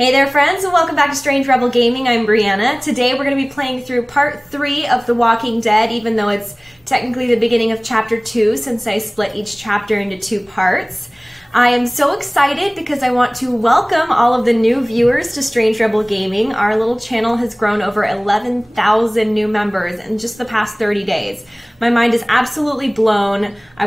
Hey there, friends, and welcome back to Strange Rebel Gaming. I'm Briana. Today we're going to be playing through part three of The Walking Dead, even though it's technically the beginning of chapter two, since I split each chapter into two parts. I am so excited because I want to welcome all of the new viewers to Strange Rebel Gaming. Our little channel has grown over 11,000 new members in just the past 30 days. My mind is absolutely blown. I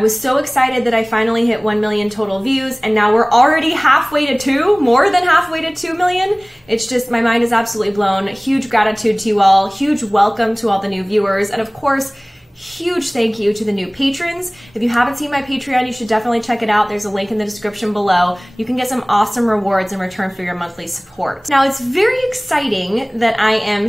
was so excited that I finally hit 1 million total views, and now we're already halfway to 2, more than halfway to 2 million. It's just, my mind is absolutely blown. Huge gratitude to you all. Huge welcome to all the new viewers. And of course, huge thank you to the new patrons. If you haven't seen my Patreon, you should definitely check it out. There's a link in the description below. You can get some awesome rewards in return for your monthly support. Now, it's very exciting that I am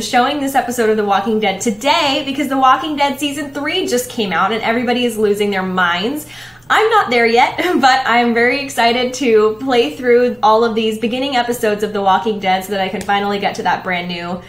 showing this episode of The Walking Dead today because The Walking Dead season 3 just came out and everybody is losing their minds. I'm not there yet, but I'm very excited to play through all of these beginning episodes of The Walking Dead so that I can finally get to that brand new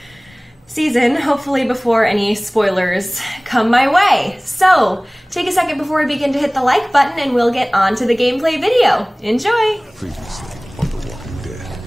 season, hopefully before any spoilers come my way. So, take a second before we begin to hit the like button and we'll get on to the gameplay video. Enjoy! Previously on The Walking Dead.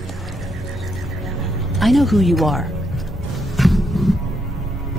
I know who you are.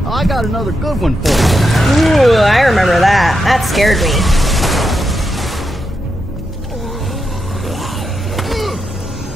I got another good one for you. Ooh, I remember that. That scared me.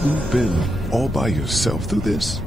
You've been all by yourself through this?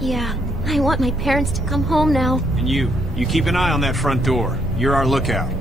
Yeah, I want my parents to come home now. And you, you keep an eye on that front door. You're our lookout.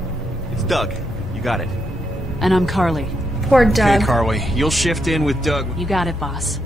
It's Doug. You got it. And I'm Carley. Poor Doug. Hey, Carley, you'll shift in with Doug. You got it, boss.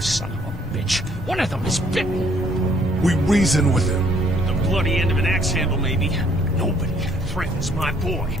Son of a bitch. One of them is bitten. We reason with him. The bloody end of an axe handle, maybe. Nobody threatens my boy.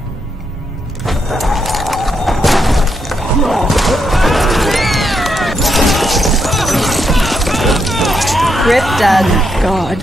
Rip Doug. God.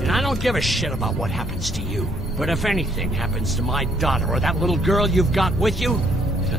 And I don't give a shit about what happens to you. But if anything happens to my daughter or that little girl you've got with you,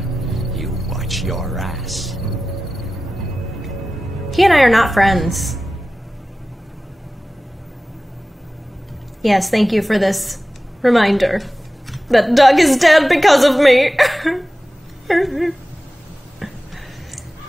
you watch your ass. He and I are not friends. Yes, thank you for this reminder that Doug is dead because of me.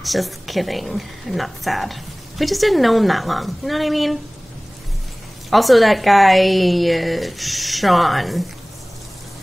just kidding. I'm not sad. We just didn't know him that long. You know what I mean? Also, that guy, uh, Sean.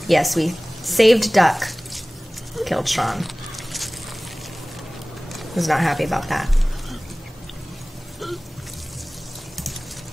Yes, we saved Duck. Killed Sean. Was not happy about that.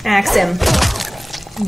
Axe him.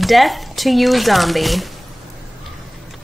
Death to you, zombie.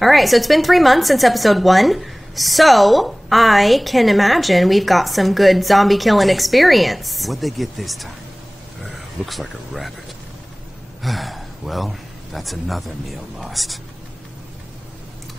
Alright, so it's been three months since episode one. So, I can imagine we've got some good zombie killing experience. What'd they get this time? Uh, looks like a rabbit. Well, that's another meal lost.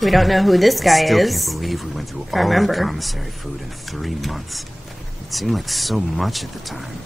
We don't know who this guy I still is. can't believe we went through I all remember. that commissary food in three months. It seemed like so much at the time.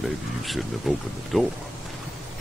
Maybe you shouldn't have opened the door.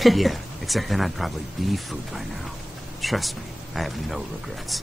yeah, except then I'd probably be food by now. Trust me, I have no regrets.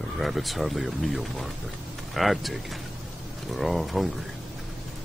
Yeah, rabbit's hardly a meal, Mark, but I'd take it. We're all hungry.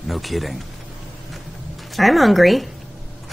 No kidding. I'm hungry.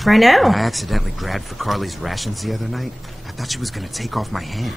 Right When I accidentally grabbed for Carley's rations the other night, I thought she was gonna take off my hand.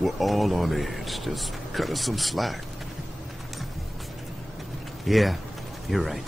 We're all on edge. Just cut us some slack. Yeah, you're right.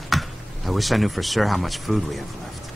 I wish I knew for sure how much food we have left.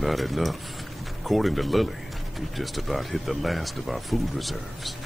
Not enough. According to Lilly, we've just about hit the last of our food reserves.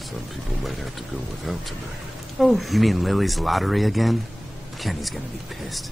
Some people might have to go without tonight. Oh. You mean Lilly's lottery again? Kenny's gonna be pissed.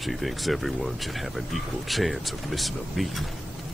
She thinks everyone should have an equal chance of missing a meal.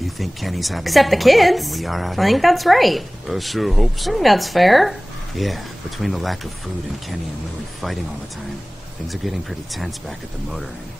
You think Kenny's having Except the more luck than kids. we are out I think here? that's right. I sure hope I so. think that's fair. Yeah, between the lack of food and Kenny and Lilly fighting all the time, things are getting pretty tense back at the motor inn.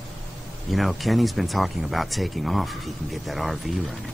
You know, Kenny's been talking about taking off if he can get that RV running.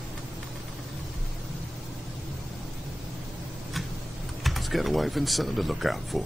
Got a wife and son to look out for.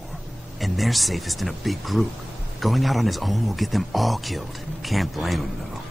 And they're safest in a big group. Going out on his own will get them all killed. Can't blame him, though.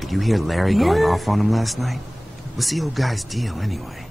Did you hear Larry going off on him last night? What's the old guy's deal, anyway?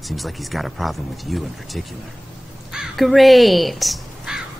Seems like he's got a problem with you in particular. Great.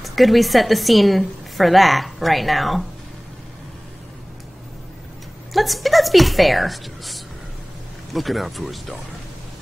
It's good we set the scene for that right now. Let's let's be fair. Just looking out for his daughter.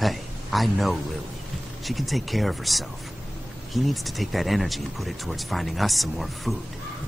Hey, I know Lilly. She can take care of herself. He needs to take that energy and put it towards finding us some more food.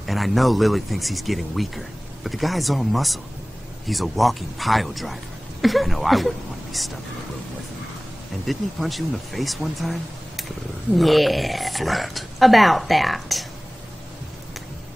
And I know Lilly thinks he's getting weaker, but the guy's all muscle. He's a walking pile driver. I know I wouldn't want to be stuck in a room with him. And didn't he punch you in the face one time? Yeah. Flat. About that.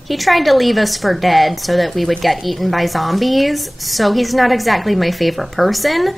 He tried to leave us for dead so that we would get eaten by zombies, so he's not exactly my favorite person.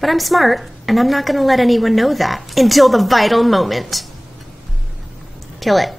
But I'm smart, and I'm not gonna let anyone know that until the vital moment. Kill it.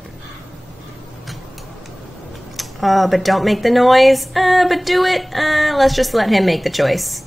Uh, but don't make the noise. Uh, but do it. Uh, let's just let him make the choice.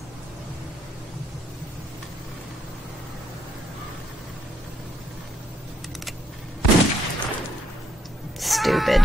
Stupid.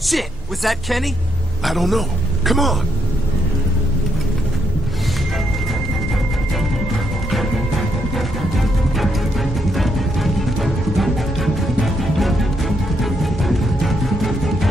Shit! Was that Kenny? I don't know. Come on.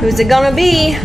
Who's it gonna be?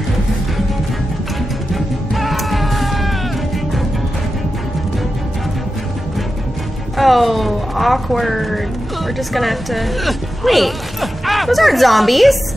Oh, awkward. We're just gonna have to. Wait, those aren't zombies.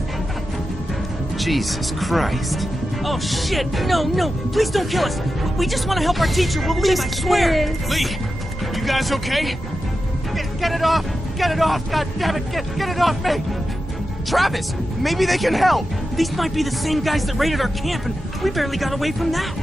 Jesus Christ. Oh shit! No, no! Please don't kill us! We just want to help our teacher. We'll leave, I swear! kids. Lee, you guys okay? Get, get it off! Get it off! God damn it! Get, get it off me! Travis, maybe they can help. These might be the same guys that raided our camp, and we barely got away from that.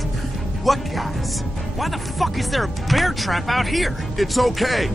What guys? Why the fuck is there a bear trap out here? It's okay.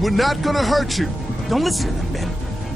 We're not gonna hurt you. Don't listen to them, Ben.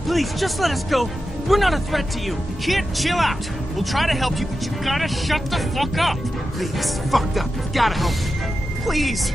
Please, just let us go. We're not a threat to you. Kid, chill out. We'll try to help you, but you gotta shut the fuck up. Is fucked up. You've gotta help me. Please,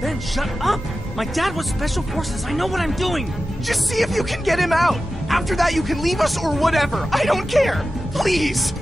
Ben, shut up! My dad was special forces. I know what I'm doing. just see if you can get him out. After that, you can leave us or whatever. I don't care. Please.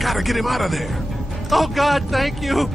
Gotta get him out of there. Oh God, thank you.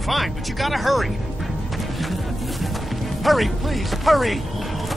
Fine, but you gotta hurry. Hurry, please, hurry.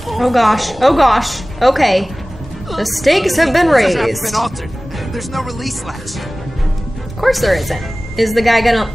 Oh gosh. Oh gosh. Okay. The stakes have been Doors have raised. been altered. There's no release latch. Of course there isn't. Is the guy gonna.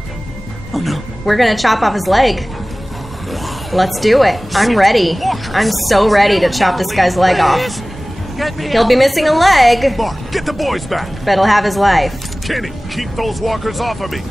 Oh no. We're gonna chop off his leg. Let's do it. I'm ready. I'm so ready to chop this guy's leg off. He'll be missing a leg, Mark, get the boys back. but he'll have his life. Kenny, keep those walkers off of me.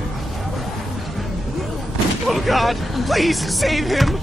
Oh God, please save him.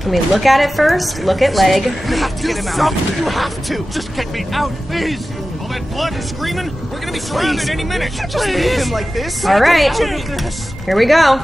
Can we look at it first? Look at leg. You have to get him out. You have to. Just get me out, please. All that blood and screaming, we're gonna be surrounded any minute. You just leave him like this. All right. Get out of this. Here we go.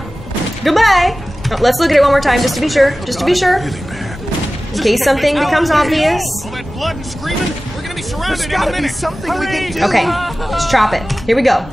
Goodbye. Oh, let's look at it one more time just to be sure. Just to be sure. In case something becomes obvious. All that blood and screaming, we're gonna be surrounded any gotta be minute. something we Hurry! can do. Okay, let's chop it. Here we go.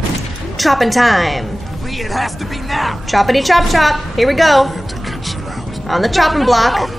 Chopping time. Lee, it has to be now. Choppity chop chop. Here we go. I have to cut you out. On the chopping block.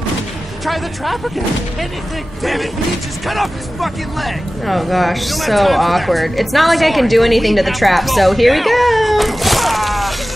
Try the trap again. Anything. Damn it, Lee, just cut off his fucking leg. Oh gosh, so awkward. It's not like I can do anything to the trap, so here we go.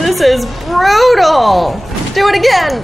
This is brutal. Do it again.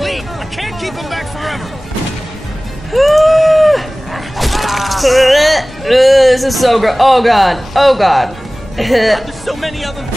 Lee, I can't keep him back forever. Uh, this is so gross. Oh god. Oh god. There's so many of them.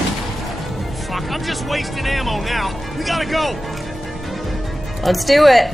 Fuck, I'm just wasting ammo now. We gotta go. Let's do it.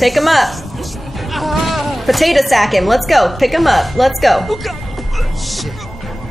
Pick him up. Potato sack him. Let's go. Pick him up. Let's go. Shit.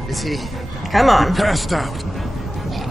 Is he? Come on. Passed out.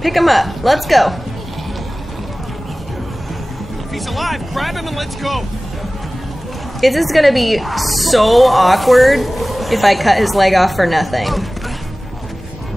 Pick him up. Let's go. If he's alive, grab him and let's go. Is this gonna be so awkward if I cut his leg off for nothing?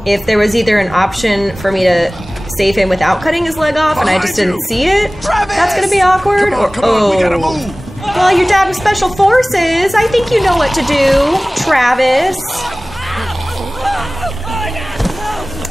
If there was either an option for me to save him without cutting his leg off and I just didn't you. see it, Travis! that's gonna be awkward. Come on, or, come on, we gotta oh. move. Well, you're dad in special forces. I think you know what to do, Travis.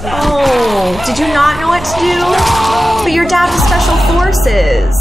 Oh, did you not know what to do? But your dad was special forces.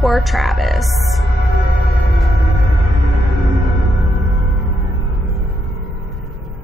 Poor Travis.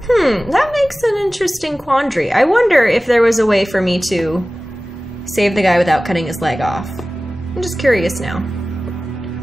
Hmm, that makes an interesting quandary. I wonder if there was a way for me to save the guy without cutting his leg off. I'm just curious now.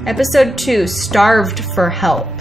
Episode 2 Starved for Help.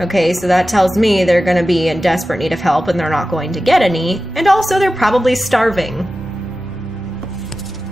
Okay, so that tells me they're going to be in desperate need of help and they're not going to get any. And also, they're probably starving.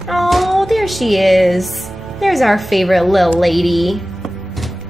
Oh, there she is. There's our favorite little lady.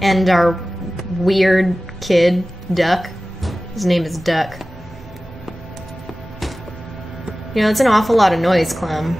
And our weird kid, Duck. His name is Duck. You know, it's an awful lot of noise, Clem.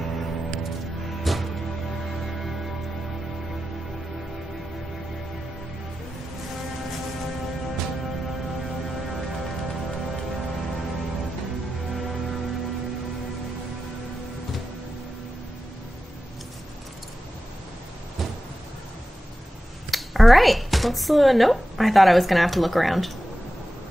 Right, let's. Uh, nope, I thought I was gonna have to look around.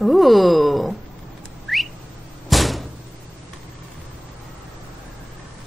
Ooh.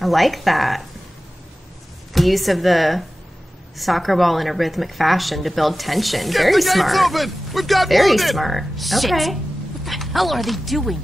I like that. The use of the soccer ball in a rhythmic fashion to build tension. Get Very the gates smart. open! We've got Very wounded! smart. Shit. Okay. What the hell are they doing?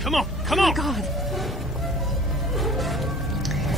Come on, come on. Oh my God.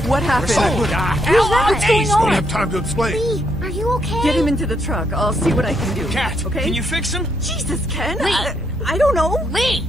What happened? Oh, God. What's going Don't on? have time to explain. Lee, are you okay? Get him into the truck. I'll see what I can do. Cat, okay? can you fix him? Jesus, Ken. Lee. I, I don't know. Lee!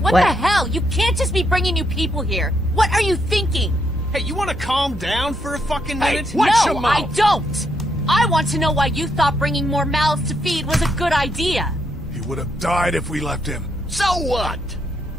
What, What? the hell? You can't just be bringing new people here. What are you thinking? Hey, you want to calm down for a fucking Hey, minute? Watch no, your I don't. I want to know why you thought bringing more mouths to feed was a good idea. He would have died if we left him. So what?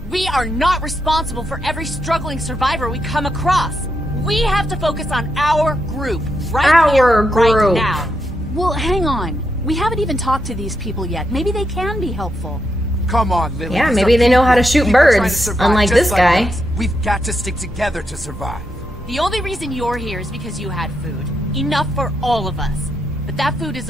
We are not responsible for every struggling survivor we come across. We have to focus on our group right Our here, right group. now. Well, hang on. We haven't even talked to these people yet. Maybe they can be helpful. Come on, Lilly. Yeah, maybe they know how to shoot People trying to birds, survive unlike this like guy. us. We've got to stick together to survive. The only reason you're here is because you had food. Enough for all of us. But that food is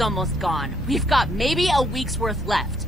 almost gone. We've got maybe a week's worth left.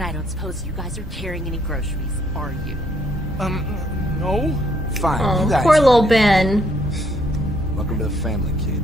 And I don't suppose you guys are carrying any groceries, are you? Um, no. Fine. Oh, you guys poor little. Ben. Welcome to the family, kid.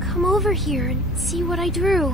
Come over here and see what I drew.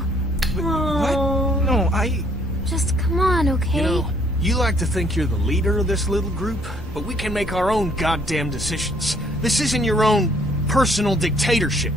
What? No, I. Just come on, okay? You know, you like to think you're the leader of this little group, but we can make our own goddamn decisions. This isn't your own personal dictatorship.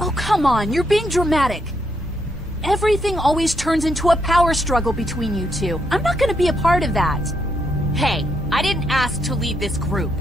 Oh, come on. You're being dramatic. Everything always turns into a power struggle between you two. I'm not going to be a part of that. Hey, I didn't ask to lead this group.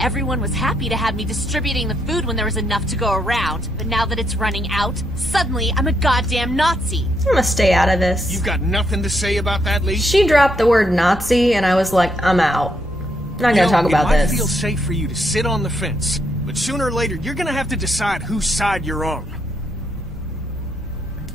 Everyone was happy to have me distributing the food when there was enough to go around, but now that it's running out, suddenly I'm a goddamn Nazi. I'm gonna stay out of this. You've got nothing to say about that, Lee? She dropped the word Nazi, and I was like, I'm out. I'm Not gonna You know, talk about it might this. feel safe for you to sit on the fence, but sooner or later you're gonna have to decide whose side you're on.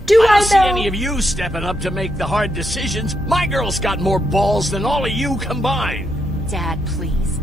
Do I I don't see any of you stepping up to make the hard decisions. My girl's got more balls than all of you combined. Dad, please.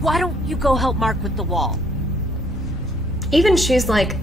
Why don't you go help Mark with the wall? Even she's like,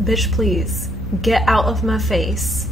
bitch, please get out of my face.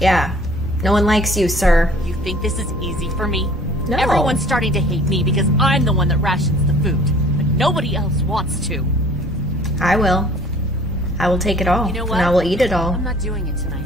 Yeah, no one likes you, sir. You think this is easy for me? No. Everyone's starting to hate me because I'm the one that rations the food, but nobody else wants to. I will. I will take it all, You know what? and what? I will eat it all. I'm not doing it tonight.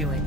You do it.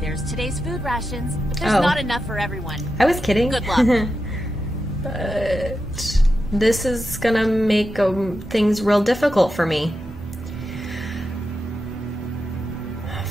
There's today's food rations, but there's Oh. not enough for everyone. I was kidding. Good luck. but this is gonna make um, things real difficult for me.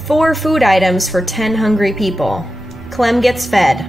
Four food items for ten hungry people. Clem gets fed.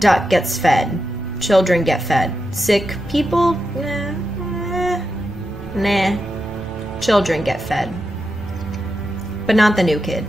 Duck gets fed. Children get fed. Sick people? Nah. Nah. nah. Children get fed. But not the new kid.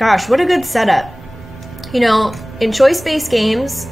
Gosh, what a good setup. You know, in choice based games,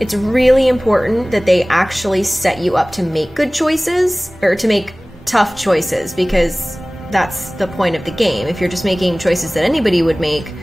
it's really important that they actually set you up to make good choices or to make tough choices because that's the point of the game. If you're just making choices that anybody would make,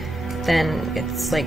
then it's like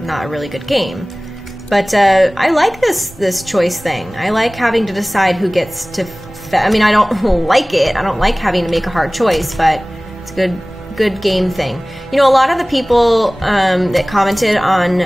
not a really good game. But uh, I like this this choice thing. I like having to decide who gets to. I mean, I don't like it. I don't like having to make a hard choice, but it's good good game thing. You know, a lot of the people um, that commented on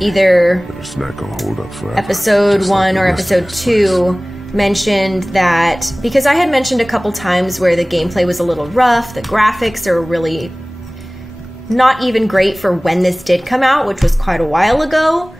either it's not gonna hold up forever. episode Just one the or episode two mentioned that because I had mentioned a couple times where the gameplay was a little rough, the graphics are really not even great for when this did come out, which was quite a while ago.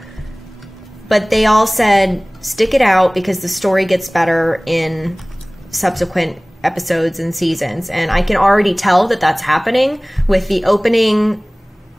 But they all said stick it out because the story gets better in subsequent episodes and seasons. And I can already tell that that's happening with the opening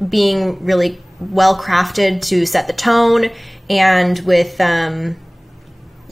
being really well crafted to set the tone, and with um,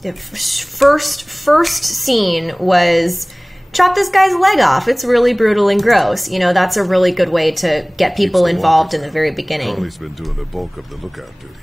the first first scene was chop this guy's leg off. It's really brutal and gross. You know, that's a really good way to get people involved in the very beginning. Carley's been doing the bulk of the lookout duty.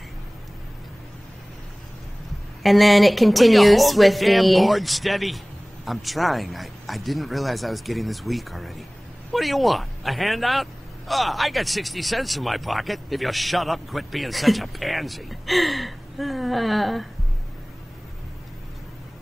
And then it continues with the the board steady. I'm trying. I, I didn't realize I was getting this weak already. What do you want? A handout? Oh, I got 60 cents in my pocket. If you'll shut up and quit being such a pansy. Uh,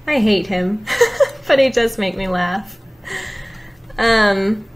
I hate him, but he does make me laugh. Um,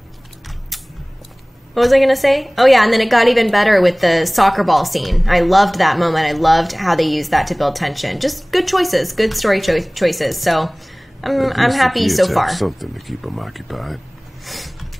what was I gonna say? Oh yeah, and then it got even better with the soccer ball scene. I loved that moment. I loved how they used that to build tension. Just good choices, good story cho- choices. So I'm I'm happy so far. Something to keep them occupied.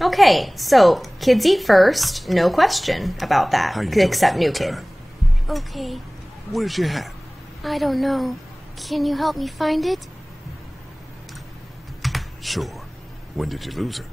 Okay, so kids eat first. No question about that, How you doing, except new kid. Okay. Where's your hat? I don't know. Can you help me find it? Sure. When did you lose it?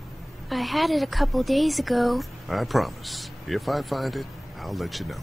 I had it a couple days ago. I promise. If I find it, I'll let you know.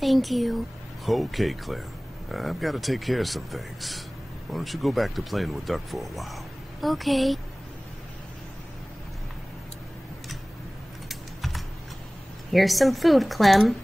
Thank you. Okay, Clem. I've got to take care of some things. Why don't you go back to playing with Duck for a while? Okay. Here's some food, Clem.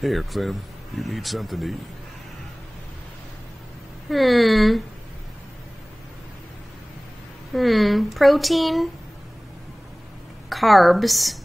Here, Clem. You need something to eat. Hmm. Hmm. Protein. Carbs.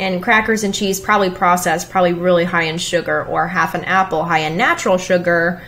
And crackers and cheese, probably processed, probably really high in sugar, or half an apple high in natural sugar,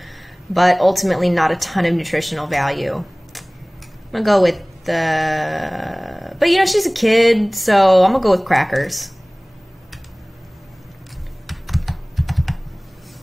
but ultimately not a ton of nutritional value. I'm gonna go with the. But you know, she's a kid, so I'm gonna go with crackers.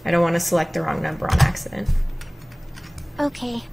I don't want to select the wrong number on accident. Okay.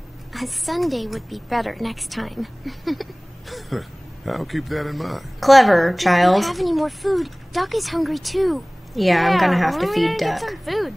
A Sunday would be better next time. I'll keep that in mind. Clever, If child. you have any more food, Duck is hungry too. Yeah, I'm gonna have to feed gonna get Duck. some food.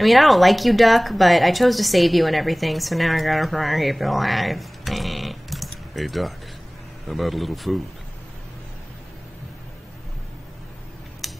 I mean, I don't like you, Duck, but I chose to save you and everything, so now I gotta try and keep you alive. Hey, Duck. How about a little food?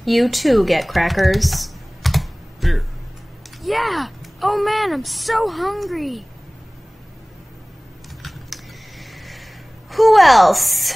You too get crackers. Here. Yeah. Oh man, I'm so hungry. Who else?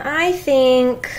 I think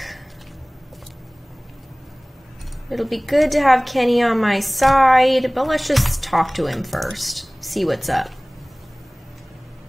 it'll be good to have Kenny on my side, but let's just talk to him first. See what's up.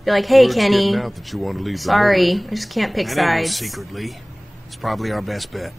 Be like, hey, Word's Kenny. out that you want to leave Sorry, I just can't pick That sides. secretly, It's probably our best bet.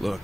Look,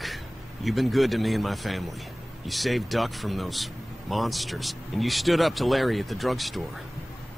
you've been good to me and my family. You saved Duck from those monsters, and you stood up to Larry at the drugstore.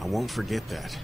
I won't forget that.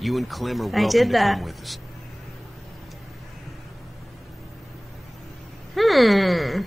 You and Clem are I welcome did to that. come with us. Hmm.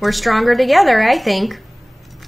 We're stronger together, I think.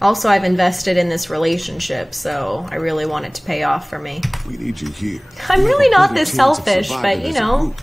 Also, I've invested in this relationship, so I really want it to pay off for me. We need you here. I'm We really not this selfish, but you know.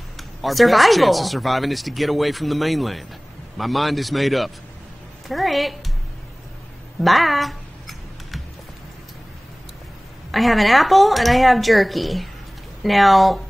Our survival. best chance of surviving is to get away from the mainland. My mind is made up. All right. Bye. I have an apple and I have jerky. Now,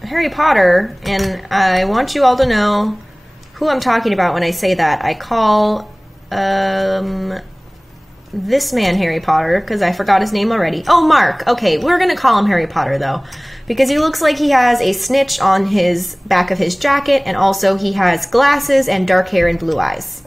Harry Potter, and I want you all to know who I'm talking about when I say that. I call um this man Harry Potter because I forgot his name already. Oh, Mark. Okay, we're going to call him Harry Potter though because he looks like he has a snitch on his back of his jacket and also he has glasses and dark hair and blue eyes,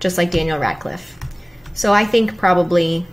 just like Daniel Radcliffe. So I think probably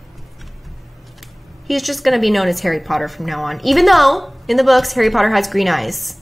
he's just going to be known as Harry Potter from now on. Even though in the books Harry Potter has green eyes.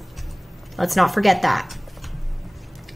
Let's not forget that.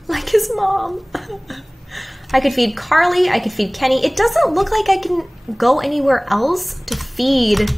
Like his mom. I could feed Carley, I could feed Kenny. It doesn't look like I can go anywhere else to feed.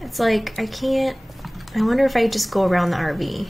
It's like I can't. I wonder if I just go around the RV.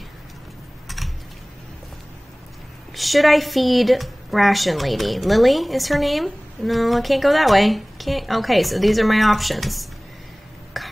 Should I feed Ration Lady? Lilly is her name? No, I can't go that way. Can't. Okay, so these are my options.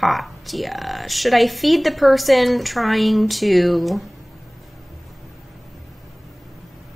Katjaa. Should I feed the person trying to.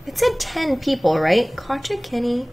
It said 10 people, right? Katjaa, Kenny,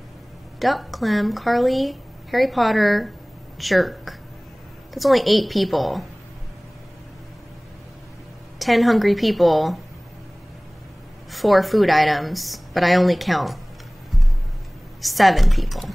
Duck, Clem, Carley, Harry Potter, Jerk. That's only 8 people. 10 hungry people, four food items, but I only count seven people.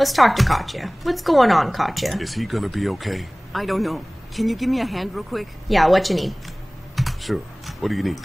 Let's talk to Katjaa. What's going on, Katjaa? Is he gonna be okay? I don't know. Can you give me a hand real quick? Yeah, what you need? Sure. What do you need?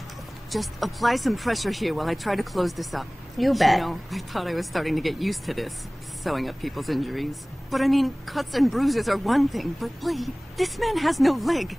Just apply some pressure here while I try to close this up. You bet. You know, I thought I was starting to get used to this, sewing up people's injuries. But I mean, cuts and bruises are one thing, but Lee, this man has no leg.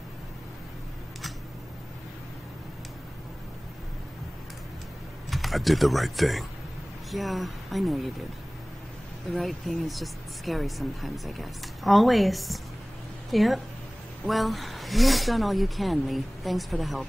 I did the right thing. Yeah, I know you did. The right thing is just scary sometimes, I guess. Always. Yep. Well, you've done all you can, Lee. Thanks for the help.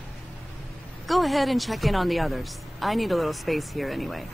Go ahead and check in on the others. I need a little space here anyway.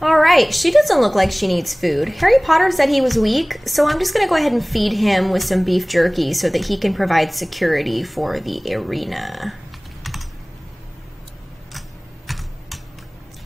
All right, she doesn't look like she needs food. Harry Potter said he was weak, so I'm just going to go ahead and feed him with some beef jerky so that he can provide security for the arena.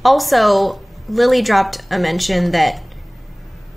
Also, Lilly dropped a mention that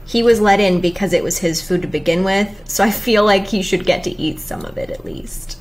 he was let in because it was his food to begin with, so I feel like he should get to eat some of it at least.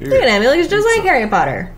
Look at him, he looks just like Harry Potter.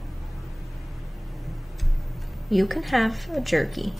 You can have a jerky.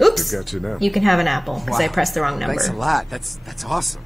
Oops. I got you now. You can have an apple because I pressed the wrong number. Thanks a lot. That's that's awesome.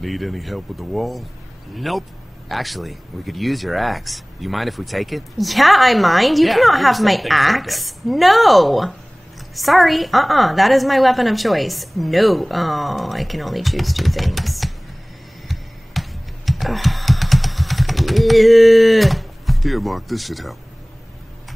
Need any help with the wall? Nope. Actually, we could use your axe. You mind if we take it? Yeah, I mind. You Yeah, cannot have my don't think so, axe. No. Sorry. Uh-uh. That is my weapon of choice. No. Oh, I can only choose two things. Ugh. Here, Mark, this should help.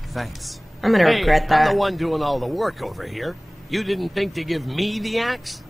Thanks. I'm gonna Hey, regret I'm that. the one doing all the work over here. You didn't think to give me the axe?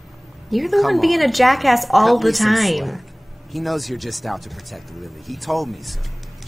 You're the one Come being a jackass all Cut the time. He knows you're just out to protect Lilly. He told me so.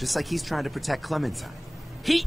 Just like he's trying to protect Clementine. He.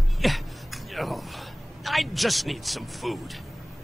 Oh, I just need some food.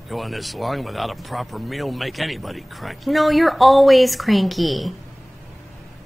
Going this long without a proper meal make anybody cranky. No, you're always cranky.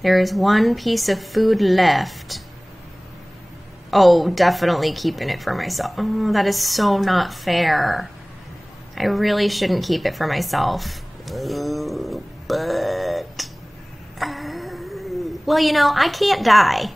There is one piece of food left. Oh, definitely keeping it for myself. Oh, that is so not fair. I really shouldn't keep it for myself. But. uh, well, you know, I can't die.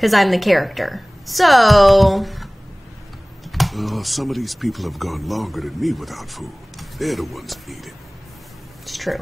Because I'm the character. So. Uh, some of these people have gone longer than me without food. They're the ones that need it. It's true.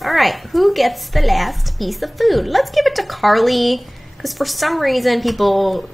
All right, who gets the last piece of food? Let's give it to Carley because for some reason people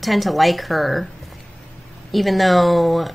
tend to like her, even though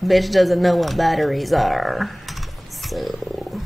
bitch doesn't know what batteries are. So.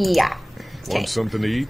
Yeah. Okay. Want something to eat?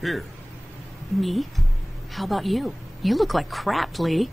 Here. Me? How about you? You look like crap, Lee.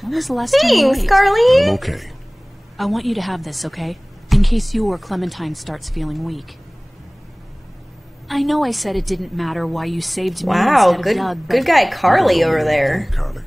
When was the last time you Thanks. Carley. I'm okay. I want you to have this, okay? In case you or Clementine starts feeling weak. I know I said it didn't matter why you saved me Wow, instead good of Doug, good guy Carley over there. Carley.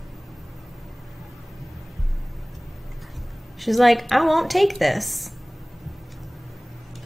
She's like, I won't take this.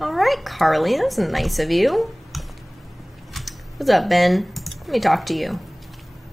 All right, Carley, that's nice of you. What's up, Ben? Let me talk to you.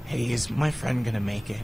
Hey, is my friend gonna make it?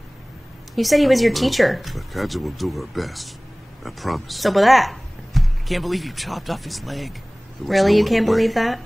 You said he was your teacher. But Katjaa will do her best. I promise. So with that, I can't believe you chopped off his leg. Really, no you can't way. believe that?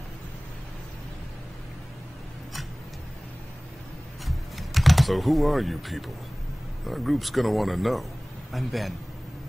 So who are you people? Our group's gonna want to know. I'm Ben.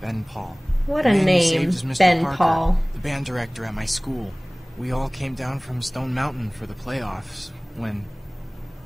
Ben Paul. What a name, Mr. Ben Parker, Paul. The band director at my school. We all came down from Stone Mountain for the playoffs when.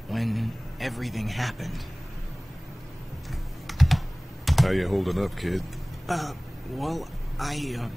when everything happened. How you holding up, kid? Uh, well, I, um.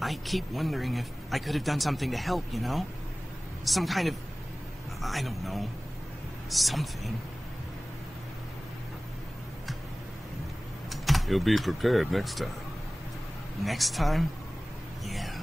I keep wondering if I could have done something to help, you know? Some kind of. I don't know. Something. You'll be prepared next time. Next time? Yeah.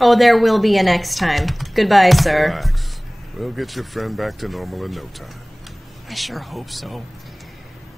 Oh, there will be a next time. Goodbye, sir. Relax. We'll get your friend back to normal in no time. I sure hope so.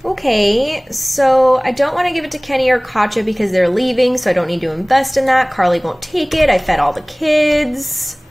Okay, so I don't want to give it to Kenny or Katjaa because they're leaving, so I don't need to invest in that. Carley won't take it. I fed all the kids.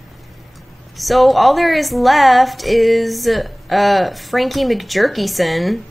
So all there is left is uh, Frankie McJerkyson.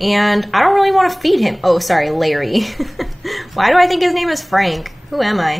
And I don't really want to feed him. Oh, sorry, Larry. Why do I think his name is Frank? Who am I?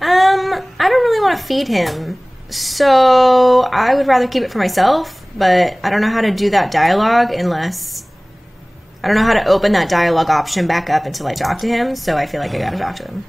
Um, I don't really want to feed him. So I would rather keep it for myself, but I don't know how to do that dialogue unless I don't know how to open that dialogue option back up until I talk to him, so I feel like I gotta talk to him.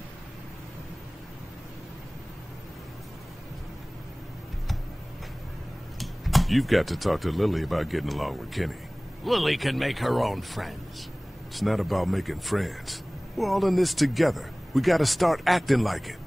You've got to talk to Lilly about getting along with Kenny. Lilly can make her own friends. It's not about making friends. We're all in this together. We gotta start acting like it.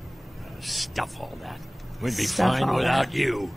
Stuff all that. We'd be Stuff fine without that. you.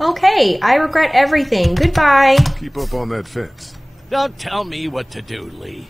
Okay, I regret everything. Goodbye. Keep up on that fence. Don't tell me what to do, Lee.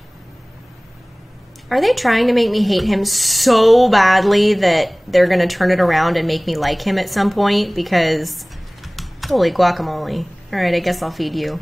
Are they trying to make me hate him so badly that they're gonna turn it around and make me like him at some point? Because, holy guacamole. Alright, I guess I'll feed you.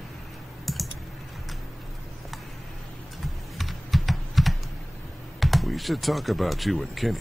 Should talk about you and Kenny.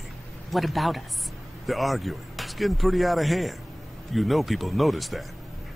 What about us? They're arguing. It's getting pretty out of hand. You know people notice that.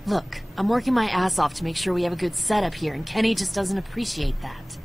Look, I'm working my ass off to make sure we have a good setup here, and Kenny just doesn't appreciate that.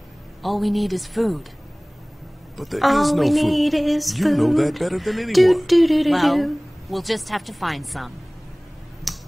All we need is food. But there is All no we food. need is you know that better than anyone. Do, do, do, do, Well, do. we'll just have to find some.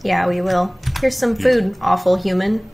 Yeah, we will. Here's some food, awful human.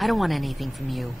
I don't want anything from you.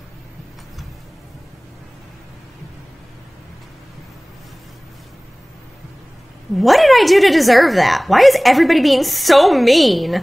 What did I do to deserve that? Why is everybody being so mean?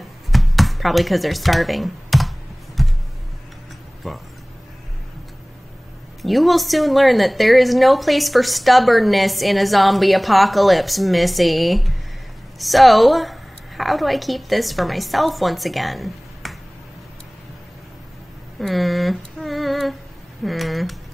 Probably because they're starving. You will soon learn that there is no place for stubbornness in a zombie apocalypse, Missy. So, how do I keep this for myself once again? Hmm. Hmm. Hmm.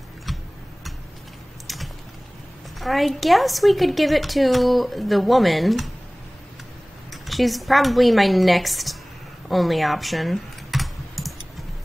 I guess we could give it to the woman. She's probably my next only option.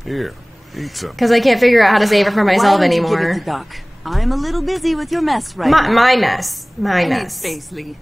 Here, eat some. Because I can't figure out how to save it for myself Why don't you give anymore. it to Duck? I'm a little busy with your mess right My, now. my mess. My I need mess. space, Lee.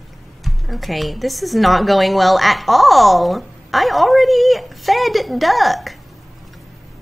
Okay, this is not going well at all. I already fed Duck.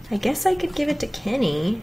I guess I could give it to Kenny.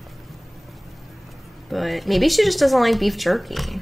But maybe she just doesn't like beef jerky.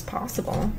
It's possible.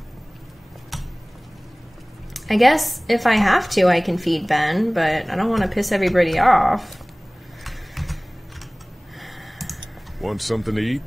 I guess if I have to, I can feed Ben, but I don't want to piss everybody off. Want something to eat?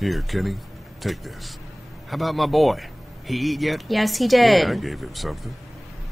Here, Kenny. Take this. How about my boy? He eat yet? Yes, he did. Yeah, I gave him something.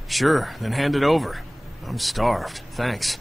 Sure, then hand it over. I'm starved. Thanks.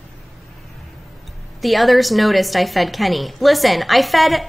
The others noticed I fed Kenny. Listen, I fed.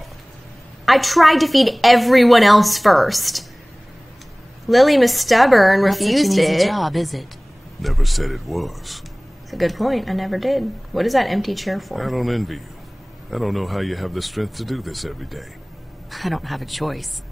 I tried to feed everyone else first. Lilly was stubborn, Not such an refused easy it. job, is it? Never said it was. It's a good point. I never did. What is that empty chair for? I don't envy you. I don't know how you have the strength to do this every day. I don't have a choice.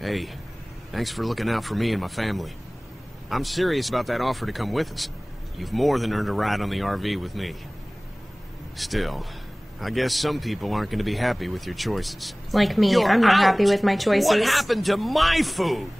Hey, thanks for looking out for me and my family. I'm serious about that offer to come with us. You've more than earned a ride on the RV with me. Still, I guess some people aren't going to be happy with your choices. Like me, You're I'm not out. happy with my choices. What happened to my food?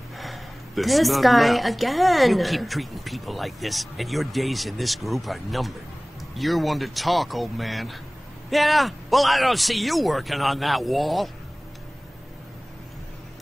There's This guy left. again. You keep treating people like this, and your days in this group are numbered. You're one to talk, old man. Yeah? Well, I don't see you working on that wall.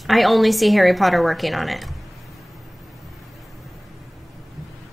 I only see Harry Potter working on it.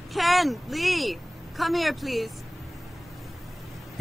Ken, Lee, come here, please.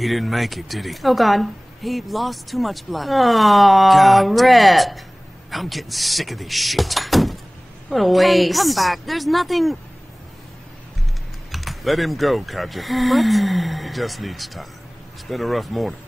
He didn't make it, did he? Oh God. He lost too much blood. Aww, God damn rip. I'm getting sick of this shit. What a Ken, waste. come back. There's nothing. Let him go, Katjaa. What? He just needs time. It's been a rough morning.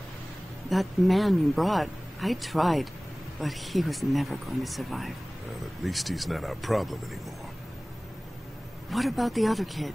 That man you brought, I tried, but he was never going to survive. Well, at least he's not our problem anymore. What about the other kid?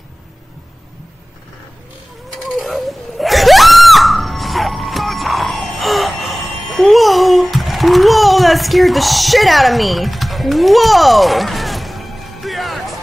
Whoa! Whoa, that scared the shit out of me! Whoa!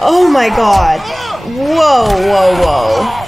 Oh my god. Whoa, whoa, whoa.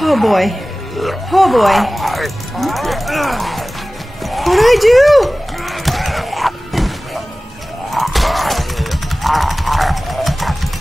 Oh boy. Oh boy. What do I do?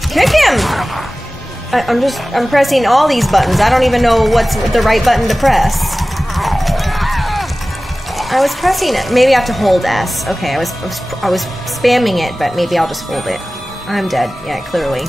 Kick him! I, I'm just, I'm pressing all these buttons. I don't even know what's the right button to press. I was pressing it. Maybe I have to hold S. Okay, I was, I was, I was spamming it, but maybe I'll just hold it. I'm dead. Yeah, clearly.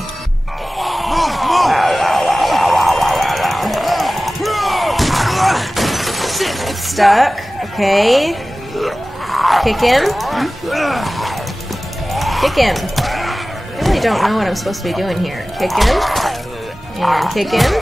Stuck. Okay. Kick him. Kick him. I really don't know what I'm supposed to be doing here. Kick him. And kick him.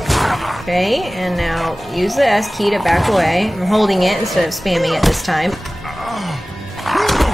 Okay, and now use the S key to back away. I'm holding it instead of spamming it this time.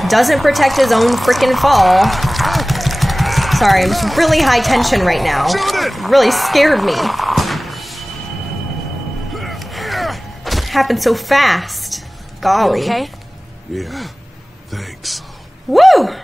Doesn't protect his own freaking fall. Sorry, I'm just really high tension right now. Really scared me. Happened so fast. Golly. Okay? Yeah. Thanks. Woo!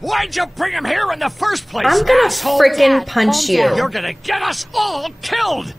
Why'd you bring him here in the first place? I'm gonna asshole? frickin' punch you. You're gonna get us all killed!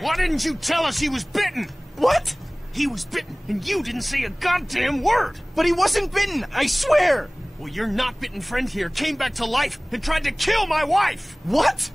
Why didn't you tell us he was bitten? What? He was bitten, and you didn't say a goddamn word! But he wasn't bitten, I swear! Well, your not bitten friend here came back to life and tried to kill my wife! What?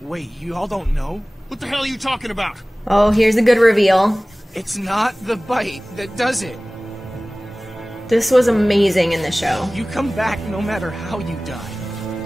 Wait, you all don't know? What the hell are you talking about? Oh, here's a good reveal. It's not the bite that does it. This was amazing in the show. You come back no matter how you die.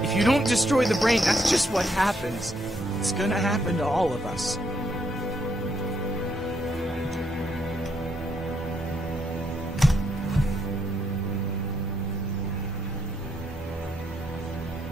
If you don't destroy the brain, that's just what happens. It's gonna happen to all of us.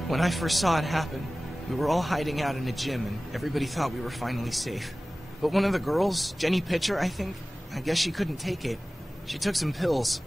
When I first saw it happen, we were all hiding out in a gym and everybody thought we were finally safe. But one of the girls, Jenny Pitcher, I think, I guess she couldn't take it. She took some pills.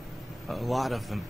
A lot of them.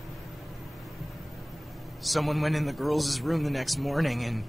Someone went in the girls' room the next morning and.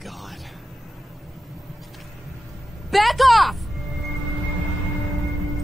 God. Back off!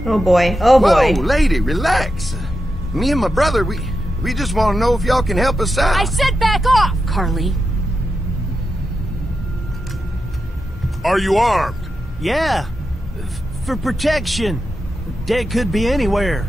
Oh boy. Oh boy. Whoa, lady, relax. Me and my brother, we we just want to know if y'all can help us out. I said back off! Carley. Are you armed? Yeah. F- for protection. Dead could be anywhere.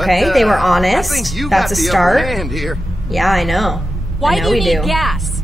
Okay, But, uh, they were honest. I think you That's got a the start. upper hand here. Yeah, I know. Why I know do you we need do. gas?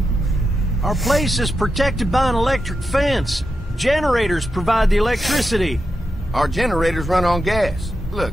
Our place is protected by an electric fence. Generators provide the electricity. Our generators run on gas. Look,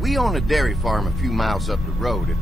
we own a dairy farm a few miles up the road. If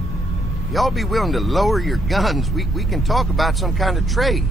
y'all be willing to lower your guns, we, we can talk about some kind of trade.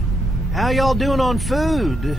How y'all doing on food?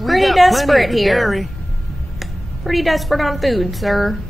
We Pretty got desperate here. dairy. Pretty desperate on food, sir.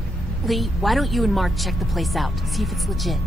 Lee, why don't you and Mark check the place out? See if it's legit.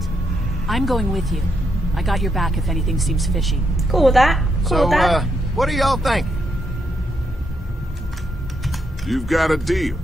I'm going with you. I got your back if anything seems fishy. Cool with that. Cool So, with that. uh, what do y'all think? You've got a deal.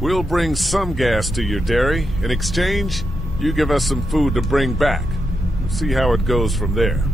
We'll bring some gas to your dairy. In exchange, you give us some food to bring back. We'll see how it goes from there.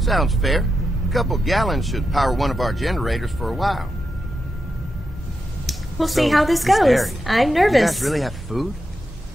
Sounds fair. A couple gallons should power one of our generators for a while. We'll see how this this goes. dairy, I'm nervous. You nervous. guys really have food?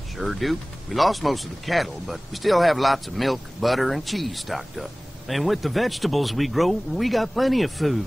Sure do. We lost most of the cattle, but we still have lots of milk, butter, and cheese stocked up. And with the vegetables we grow, we got plenty of food.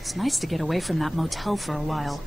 It's nice to get away from that motel for a while.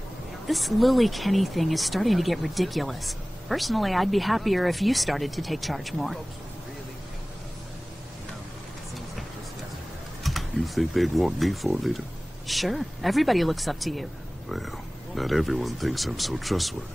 This Lilly Kenny thing is starting to get ridiculous. Personally, I'd be happier if you started to take charge more. You think they'd want me for a leader? Sure, everybody looks up to you Well, not everyone thinks I'm so trustworthy.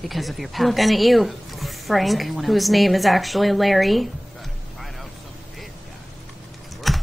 because of your past. Looking at you, Frank, whose name is actually Larry.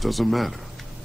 Doesn't matter.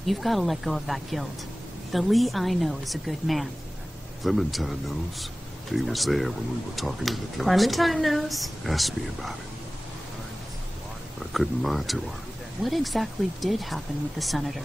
You've got to let go of that guilt. The Lee I know is a good man. Clementine knows. He was there when we were talking in the drugstore. Clementine knows. Asked me about it. I couldn't lie to her. What exactly did happen with the senator?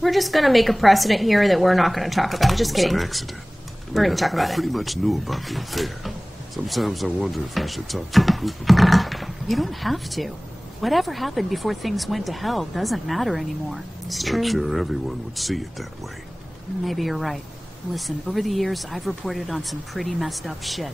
We're just gonna make a precedent here that we're not gonna talk about it. Just It was kidding. an accident. We're mean, gonna talk about I it. pretty much knew about the affair. Sometimes I wonder if I should talk to the group about it. You don't have to. Whatever happened before things went to hell doesn't matter anymore. It's true. Not sure everyone would see it that way. Maybe you're right. Listen, over the years, I've reported on some pretty messed up shit.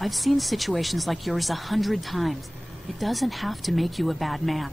I've seen situations like yours a hundred times. It doesn't have to make you a bad man.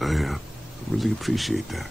I uh, really appreciate that.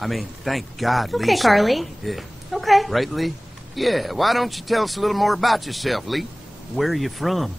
I mean, thank God Okay, Lee Carley. saw what he did. Okay. Right, Lee? Yeah, why don't you tell us a little more about yourself, Lee? Where are you from?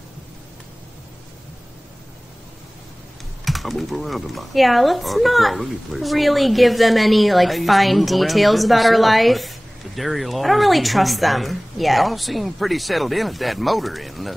I move around a lot. Yeah, let's Hard to call any place not really I give guess. them any like fine move around a details about our life. dairy will I don't really trust them me. yet. Y'all seem pretty settled in at that motor inn. Uh,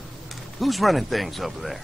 who's running things over there?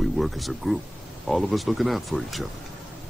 We work as a group. All of us looking out for each other.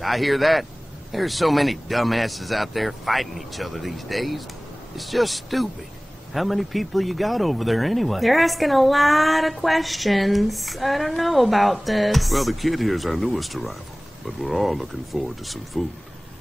I hear that. There's so many dumbasses out there fighting each other these days. It's just stupid. How many people you got over there anyway? They're asking a lot of questions. I don't know about this. Well, the kid here's our newest arrival, but we're all looking forward to some food.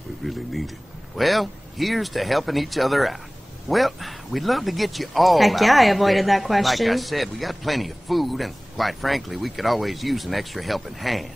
We really need it. Well, here's to helping each other out. Well, we'd love to get you all Heck out yeah, I avoided there. that question. Like I said, we got plenty of food, and quite frankly, we could always use an extra helping hand.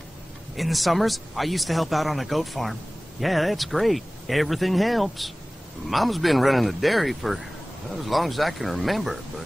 In the summers, I used to help out on a goat farm. Yeah, that's great. Everything helps. Mama's been running the dairy for well, as long as I can remember, but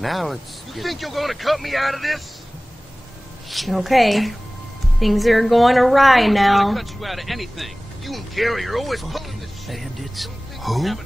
now it's... You think you're gonna cut me out of this? Okay. Things are going awry now. cut you out of anything. You and Gary are always pulling this shit. Bandits. Who?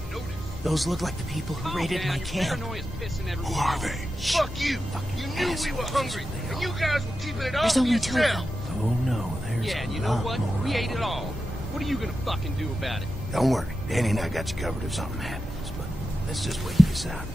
Those look like the people who oh, raided my camp. Who are they? Fuck you. You knew we were hungry, and you guys were keeping it all There's to only two of yourself. Oh no, there's Yeah, and a you know what? We ate it all. What are you gonna fucking do about it? Don't worry, Danny and I got you covered if something happens, but let's just wait this out.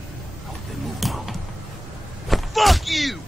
I Hope they move on. Fuck you!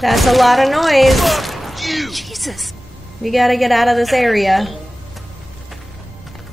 That's a lot of noise. You! Jesus. We gotta get out of this area.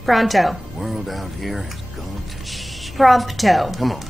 Pronto. The world out here has gone to shit. Prompto. Come on,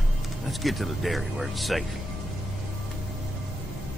let's get to the dairy where it's safe.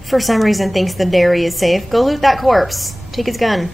For some reason thinks the dairy is safe. Go loot that corpse. Take his gun.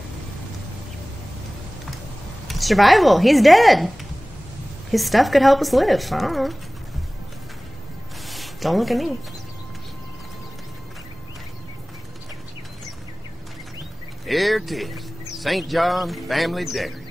Survival. He's dead. His stuff could help us live. I don't know. Don't look at me. Here it is, St. John Family Dairy.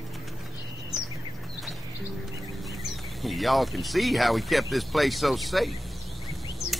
Y'all can see how we kept this place so safe.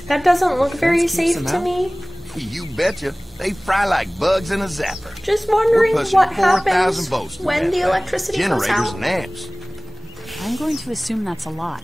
That doesn't look very safe to me. You betcha. They fry like bugs in a zapper. Just wondering We're pushing what 4,000 happens volts through when that the thing. electricity goes Generators out. and amps. I'm going to assume that's a lot.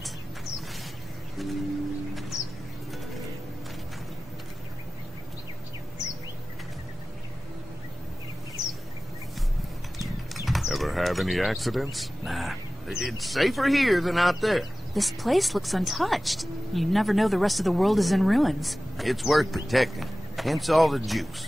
Ever have any accidents? Nah. It's safer here than out there. This place looks untouched. You never know the rest of the world is in ruins. It's worth protecting. Hence all the juice.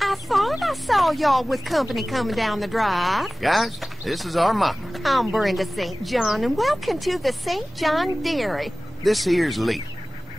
I thought I saw y'all with company coming down the drive. Guys, this is our mama. I'm Brenda St. John, and welcome to the St. John Dairy. This here's Lee.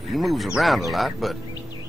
He moves around a lot, but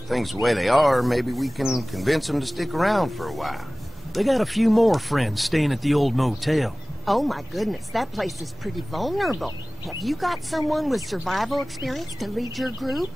things the way they are, maybe we can convince him to stick around for a while. They got a few more friends staying at the old motel. Oh my goodness, that place is pretty vulnerable. Have you got someone with survival experience to lead your group?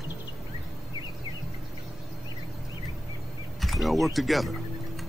We all work together.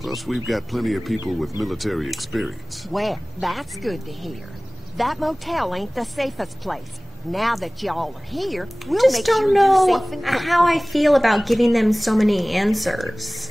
Plus, we've got plenty of people with military experience. Well, that's good to hear. That motel ain't the safest place. Now that y'all are here, we'll Just make don't sure know you're safe and how I feel about giving them so many answers.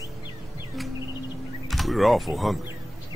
We're awful hungry.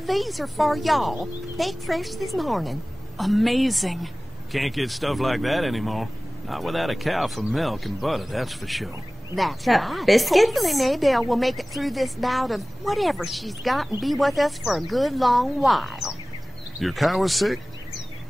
These are for y'all. Baked fresh this morning. Amazing. Can't get stuff like that anymore. Not without a cow for milk and butter, that's for sure. That's That right. biscuits? Hopefully Maybelle will make it through this bout of whatever she's got and be with us for a good long while. Your cow is sick?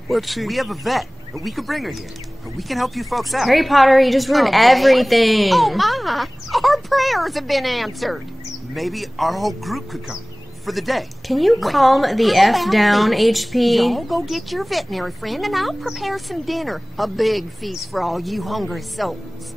What's she? We have a vet. We could bring her here. We can help you folks out. Harry Potter, you just ruined Oh, everything. Oh my! Our prayers have been answered. Maybe our whole group could come for the day. Can you calm the How F down, this? HP? Y'all go get your veterinary friend and I'll prepare some dinner. A big feast for all you hungry souls.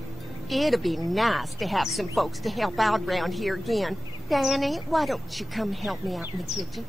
It'd be nice to have some folks to help out around here again. Danny, why don't you come help me out in the kitchen?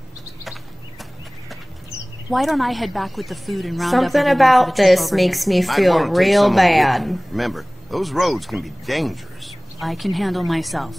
Why don't I head back with the food and round up Something everyone about for the this makes me feel real bad. Remember, those roads can be dangerous. I can handle myself.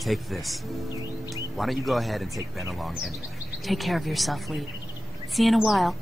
Take this. Why don't you go ahead and take Ben along anyway? Take care of yourself, Lee. See you in a while.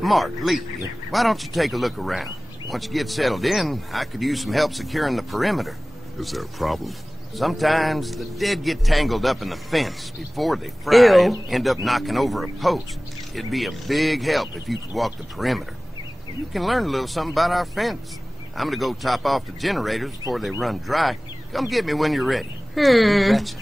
Mark, Lee, why don't you take a look around? Once you get settled in, I could use some help securing the perimeter. Is there a problem? Sometimes the dead get tangled up in the fence before they fry Ew. and end up knocking over a post. It'd be a big help if you could walk the perimeter. You can learn a little something about our fence. I'm gonna go top off the generators before they run dry. Come get me when you're ready. Hmm. You betcha.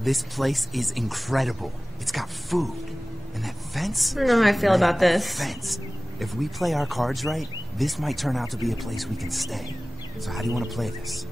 This place is incredible. It's got food. And that fence? I don't know how I feel Man, about this. Fence. If we play our cards right, this might turn out to be a place we can stay. So how do you want to play this?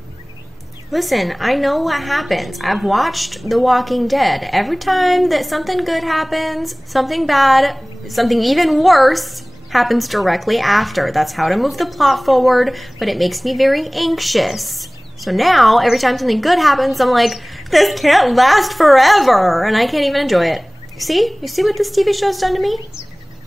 Listen, I know what happens. I've watched The Walking Dead. Every time that something good happens, something bad, something even worse happens directly after. That's how to move the plot forward, but it makes me very anxious. So now, every time something good happens, I'm like, this can't last forever, and I can't even enjoy it. See? You see what this TV show's done to me?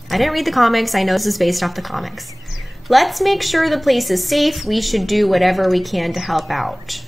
I didn't read the comics. I know this is based off the comics. Let's make sure the place is safe. We should do whatever we can to help out.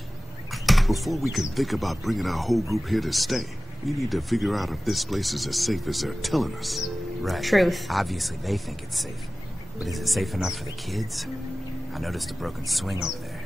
Before we can think about bringing our whole group here to stay, we need to figure out if this place is as safe as they're telling us. Right. Truth. Obviously, they think it's safe. But is it safe enough for the kids? I noticed a broken swing over there.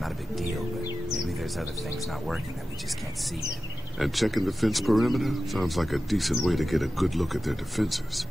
Not a big deal, but maybe there's other things not working that we just can't see yet. And checking the fence perimeter sounds like a decent way to get a good look at their defenses.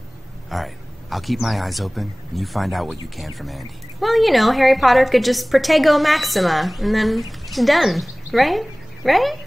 All right. I'll keep my eyes open, and you find out what you can from Andy. Well, you know, Harry Potter could just Protego Maxima and then done, right? Right?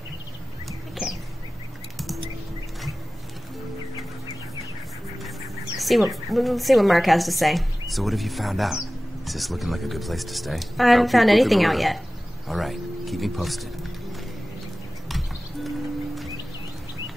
See what we'll see what Mark has to say. So what have you found out? Is this looking like a good place to stay? I haven't found anything out yet. All right. Keep me posted.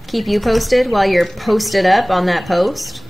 Keep you posted while you're posted up on that post.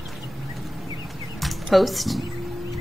Post.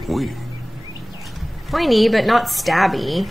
Wait, Pointy, but not stabby.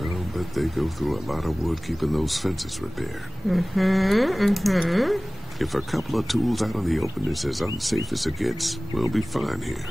I'll bet they go through a lot of wood keeping those fences repaired. Mm-hmm. Mm-hmm. If a couple of tools out in the open is as unsafe as it gets, we'll be fine here.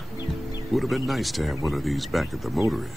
Would have been nice to have one of these back at the motor inn.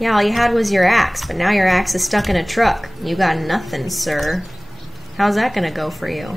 Yeah, all you had was your axe, but now your axe is stuck in a truck. You got nothing, sir. How's that gonna go for you?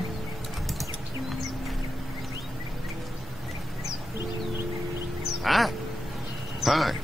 Hi. Hi.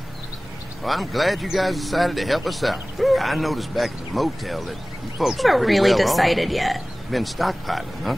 Well, I'm glad you guys decided to help us out. I noticed back at the motel that you folks We are haven't pretty really well on. decided yet. Been stockpiling, huh?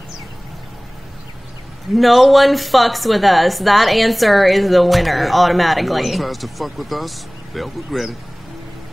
No one fucks with us. That answer is the winner Anyone automatically. tries to fuck with us, they'll regret it.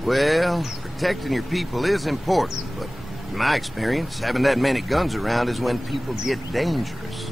Well, protecting your people is important, but in my experience, having that many guns around is when people get dangerous.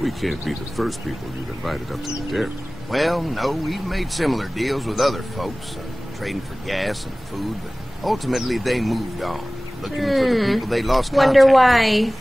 We can't be the first people you've invited up to the dairy. Well, no, we've made similar deals with other folks, uh, trading for gas and food, but ultimately they moved on, looking for the Hmm. people they lost Wonder contact why.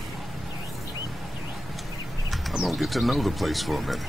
I'm gonna get to know the place for a minute.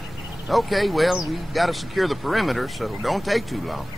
Okay, well, we gotta secure the perimeter, so don't take too long.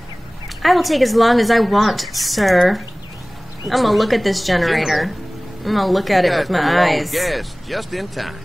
I will take as long as I want, sir. I'm gonna look at this generator. I'm gonna look at it with my come along eyes. Gas just in time.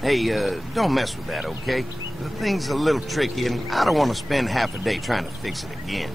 Hey, uh, don't mess with that, okay? The thing's a little tricky, and I don't want to spend half a day trying to fix it again.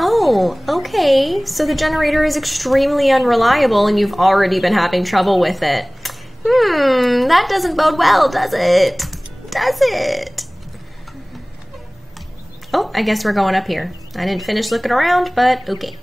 Oh, okay. So the generator is extremely unreliable and you've already been having trouble with it. Hmm, that doesn't bode well, does it? Does it? Oh, I guess we're going up here. I didn't finish looking around, but okay.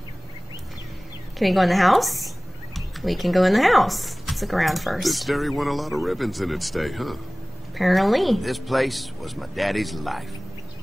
Can we go in the house? We can go in the house. Let's look around first. This first. dairy won a lot of ribbons in its day, huh? Apparently. This place was my daddy's life.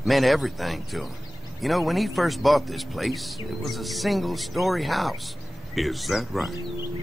Meant everything to him. You know, when he first bought this place, it was a single-story house. Is that right?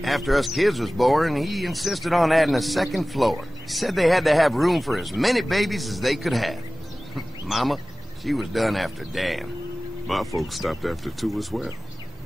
After us kids was born, he insisted on adding a second floor. Said they had to have room for as many babies as they could have. Mama, she was done after Dan. My folks stopped after two as well.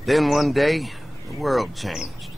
Then one day, the world changed.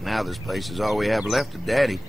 Now this place is all we have left of Daddy.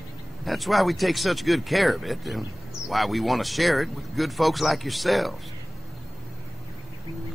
That's why we take such good care of it, and why we want to share it with good folks like yourselves.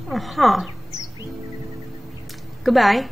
Uh huh. Goodbye.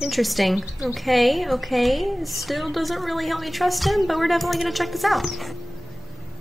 Interesting. Okay, okay. Still doesn't really help me trust him, but we're definitely gonna check this out.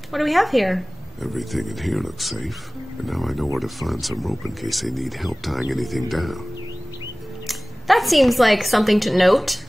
What do we have here? Everything in here looks safe. And now I know where to find some rope in case they need help tying anything down. That seems like something to note.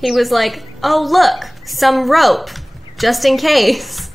He was like, oh, look, some rope, just in case.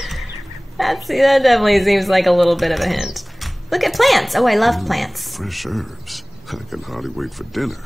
That's, that definitely seems like a little bit of a hint. Look at plants. Oh, I love plants. Fresh herbs. I can hardly wait for dinner.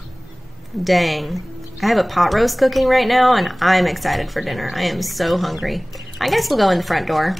Dang. I have a pot roast cooking right now, and I'm excited for dinner. I am so hungry. I guess we'll go in the front door.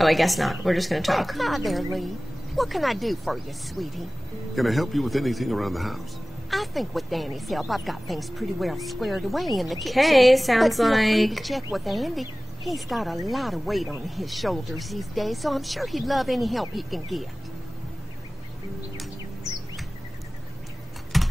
Oh, I guess not. We're just gonna talk. Hi there, Lee. What can I do for you, sweetie? Can I help you with anything around the house? I think with Danny's help, I've got things pretty well squared away in the kitchen. Okay, sounds but feel free to check with Andy. He's got a lot of weight on his shoulders these days, so I'm sure he'd love any help he can get.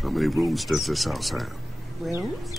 How many rooms does this house have? Rooms?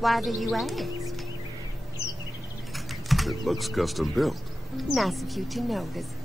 Why do you ask? It looks custom built. Nice of you to notice.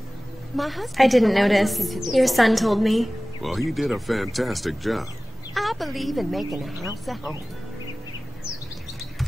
My husband. I didn't notice. look into this Your son told me. Well, he did a fantastic job. I believe in making a house a home.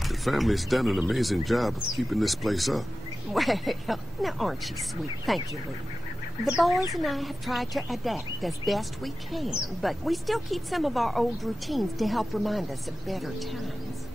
Your family's done an amazing job of keeping this place up. Well, now aren't you sweet? Thank you, Lee. The boys and I have tried to adapt as best we can, but we still keep some of our old routines to help remind us of better times.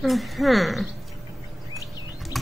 Hmm.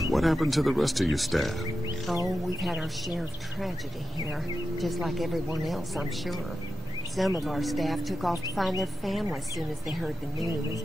What happened to the rest of your staff? Oh, we've had our share of tragedy here, just like everyone else, I'm sure. Some of our staff took off to find their families as soon as they heard the news.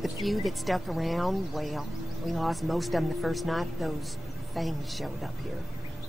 The few that stuck around, well, we lost most of them the first night those things showed up here.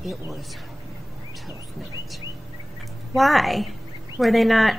It was a tough night. Why? Were they not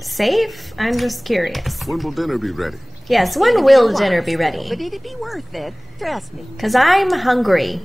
safe? I'm just curious. When will dinner be ready? Yes, when will dinner be ready? But it'd be worth it, trust me. Because I'm hungry.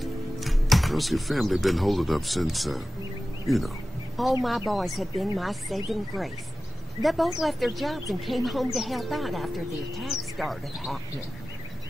How's your family been holding up since, uh, you know? All my boys have been my saving grace. They both left their jobs and came home to help out after the attack started happening.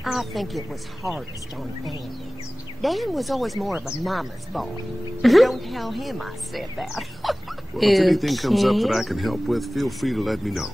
I think it was hardest on Andy. Dan was always more of a mama's boy. Don't tell him I said that. Well, if anything comes up that I can help with, feel free to let me know.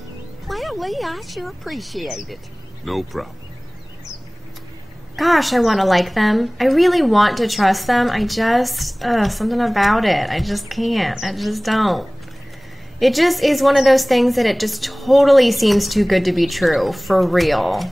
well, Lee, I sure appreciate it. No problem. Gosh, I want to like them. I really want to trust them. I just, uh, something about it. I just can't. I just don't. It just is one of those things that it just totally seems too good to be true. For real.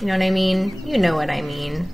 You know what I mean? You know what I mean.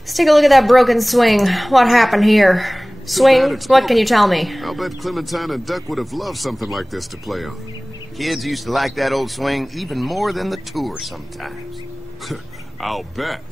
Let's take a look at that broken swing. What happened here? Swing, it's what can you tell me? I'll bet Clementine and Duck would have loved something like this to play on. Kids used to like that old swing even more than the tour sometimes. I'll bet.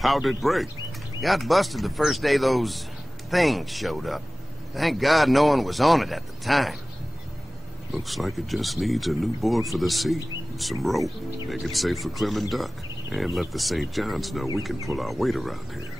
How'd it break? Got busted the first day those things showed up. Thank God no one was on it at the time. Looks like it just needs a new board for the seat and some rope. Make it safe for Clem and Duck. And let the St. John's know we can pull our weight around here.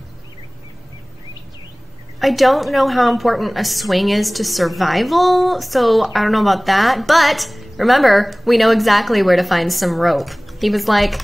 I don't know how important a swing is to survival, so I don't know about that. But remember, we know exactly where to find some rope. He was like,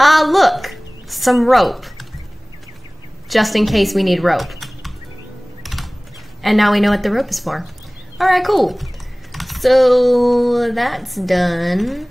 ah, look, some rope. Just in case we need rope. And now we know what the rope is for. Alright, cool. So that's done.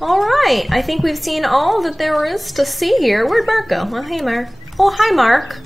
Alright, I think we've seen all that there is to see here. Where'd Mark go? Oh, hey, Mark. Oh, hi, Mark.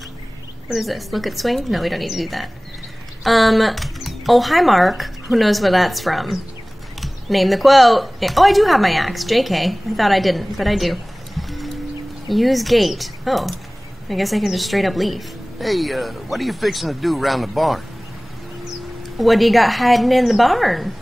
What is this? Look at swing? No, we don't need to do that. Um, oh, hi, Mark. Who knows where that's from? Name the quote. Oh, I do have my axe. JK. I thought I didn't, but I do. Use gate. Oh, I guess I can just straight up leave. Hey, uh, what are you fixing to do around the barn? What do you got hiding in the barn?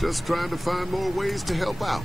Just trying to find more ways to help out.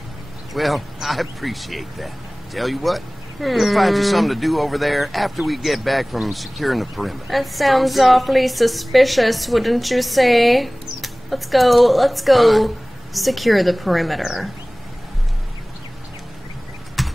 Well, I appreciate that. Tell you what, we'll find you Hmm. something to do over there after we get back from securing the perimeter. That sounds awfully suspicious, wouldn't you say? Let's go, let's go secure the perimeter.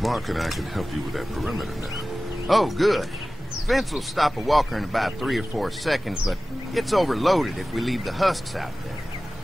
Mark and I can help you with that perimeter now. Oh, good. Fence will stop a walker in about three or four seconds, but it's overloaded if we leave the husks out there.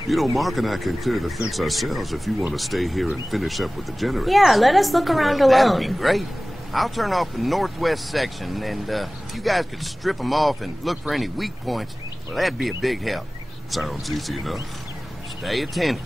You know, Mark and I can clear the fence ourselves if you want to stay here and finish up with the generator. Yeah, let us look around alone. That'd be alone. great. I'll turn off the northwest section, and uh, if you guys could strip them off and look for any weak points, well, that'd be a big help. Sounds easy enough. Stay attentive.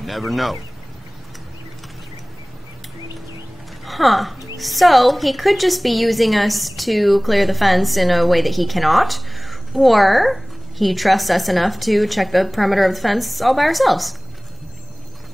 You never know. Huh. So, he could just be using us to clear the fence in a way that he cannot, or he trusts us enough to check the perimeter of the fence all by ourselves.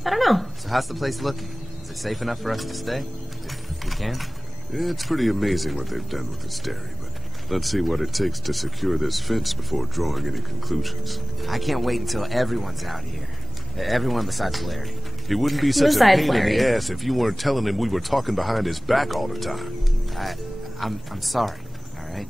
I don't know. So how's the place looking? Is it safe enough for us to stay? If we can? It's pretty amazing what they've done with this dairy, but let's see what it takes to secure this fence before drawing any conclusions. I can't wait until everyone's out here. Everyone besides Larry. He wouldn't be such Besides a pain Larry. in the ass if you weren't telling him we were talking behind his back all the time. I, I'm, I'm sorry. All right.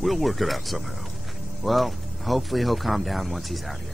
We'll work it out somehow. Well, hopefully he'll calm down once he's out here.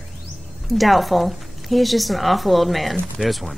Doubtful. He's just an awful old man. There's one.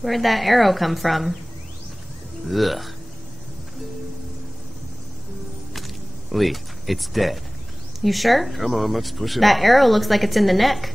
Where'd that arrow come from? Ugh. Lee, it's dead. You sure? Come on, let's push it. That arrow looks like it's in the neck.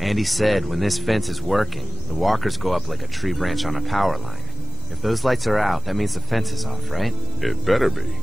Andy said when this fence is working, the walkers go up like a tree branch on a power line. If those lights are out, that means the fence is off, right? It better be.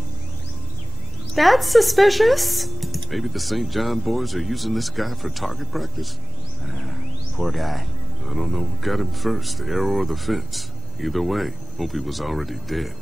That's suspicious. Maybe the St. John boys are using this guy for target practice? Ah, poor guy. I don't know what got him first, the arrow or the fence. Either way, hope he was already dead.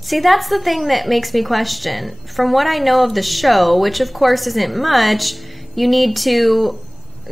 See, that's the thing that makes me question. From what I know of the show, which of course isn't much, you need to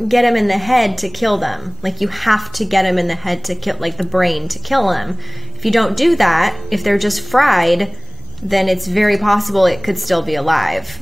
get him in the head to kill them. Like you have to get him in the head to kill like the brain to kill him. If you don't do that, if they're just fried, then it's very possible it could still be alive.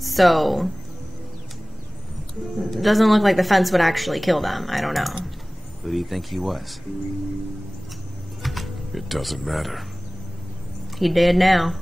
So it doesn't look like the fence would actually kill them. I don't know. Who do you think he was? It doesn't matter. He did now.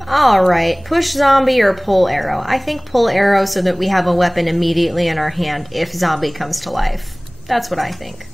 Alright, push zombie or pull arrow. I think pull arrow so that we have a weapon immediately in our hand if zombie comes to life. That's what I think.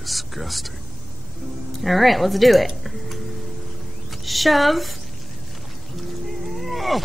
Disgusting. Alright, let's do it. Shove. Oh.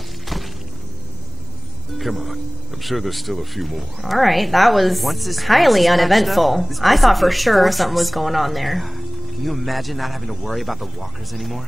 Come on. I'm sure there's still a few more. Alright, that was highly fence is patched uneventful. up, I thought for sure fortress. something was going on there. Can you imagine not having to worry about the walkers anymore?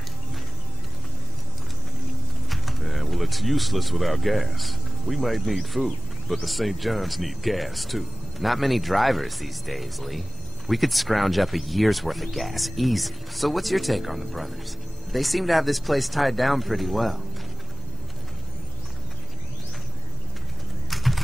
Yeah, well, it's useless without gas. We might need food, but the St. John's need gas, too. Not many drivers these days, Lee. We could scrounge up a year's worth of gas, easy. So what's your take on the brothers? They seem to have this place tied down pretty well.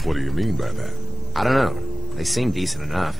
What do you mean by that? I don't know. They seem decent enough.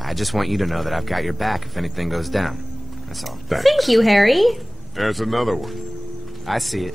I just want you to know that I've got your back if anything goes down. That's all. Thanks. Thank you, Harry. There's another one. I see it.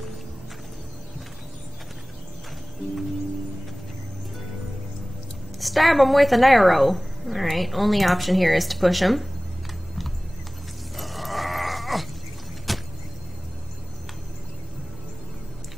Stab him with an arrow. Alright, only option here is to push him.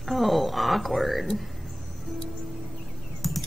Oh, awkward.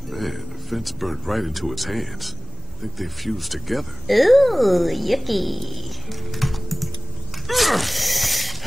Man, the fence burned right into its hands. I think they fused together. Ooh, yucky.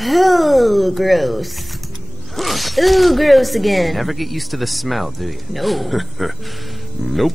Oh, gross. Ooh, gross again. Never get used to the smell, do you? No. nope.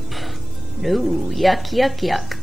No, yuck, yuck, yuck.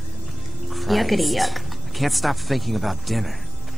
Yuckity yuck. I can't stop thinking about dinner.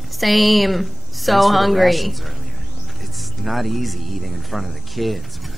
Same. Thanks So for the hungry. Rations earlier. It's not easy eating in front of the kids, but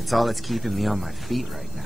it's all that's keeping me on my feet right now.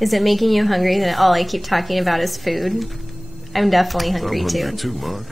Is it making you hungry that all I keep talking about is food? I'm definitely hungry I'm too. hungry too, Mark.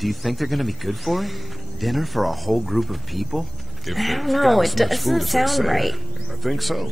Do you think they're gonna be good for it? Dinner for a whole group of people? If I don't know, it doesn't food as they sound right. I think so.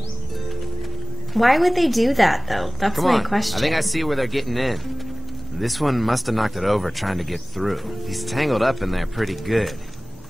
Why would they do that though? That's Come my on, question. I think I see where they're getting in. This one must have knocked it over trying to get through. He's tangled up in there pretty good.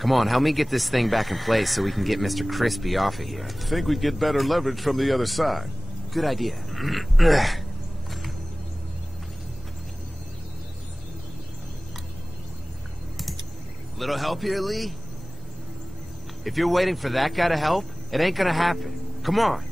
Come on, help me get this thing back in place so we can get Mr. Crispy off of here. I Think we'd get better leverage from the other side. Good idea. Little help here, Lee? If you're waiting for that guy to help, it ain't gonna happen. Come on.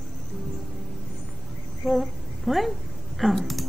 Well, what? Oh.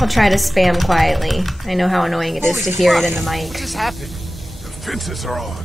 I'll try to spam quietly. I know how annoying it is to hear it in the mic. What just happened? The fences are on.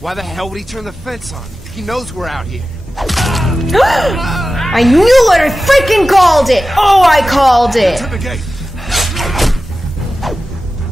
Why the hell would he turn the fence on? He knows we're out here. I knew it! I freaking called it! Oh, I called it! To the gate.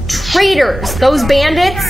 Traitors! Those bandits!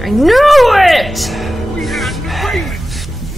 I knew it!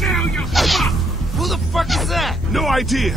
Now you're fucked. Who the fuck is that? No idea.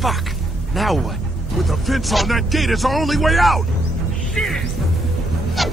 Fuck. Now what? With the fence on, that gate is our only way out.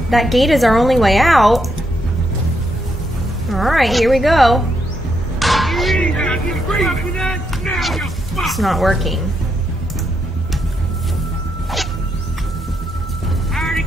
That gate is our only way out. Alright, here we go. It's not working.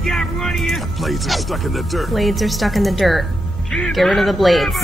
The blades are stuck in the dirt. Blades are stuck in the dirt. Get rid of the blades.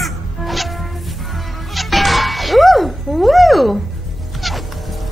Woo! Woo!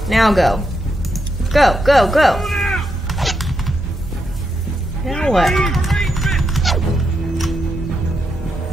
Now go. Go, go, go. Now what?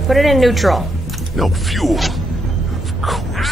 Put it in neutral. No fuel. Of course.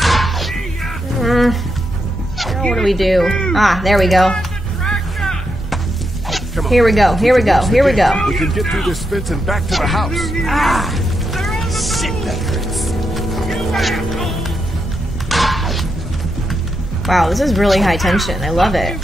Mm. Now what do we do? Ah, there we go. Here we go, here we go, here we go. We can get through this fence and back to the house. Ah! Shit, that hurts. Wow, this is really high tension. I love it.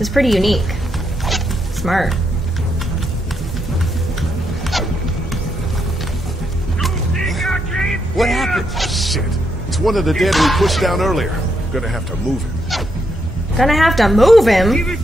This is pretty unique. Smart. What happened? Shit. It's one of the dead we pushed down earlier. Gonna have to move him. Gonna have to move him.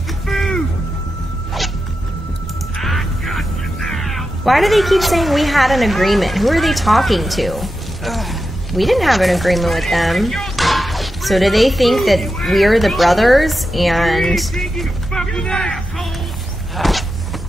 Why do they keep saying we had an agreement? Who are they talking to? We didn't have an agreement with them. So do they think that we're the brothers and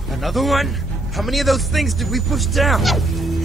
Another one? How many of those things did we push down?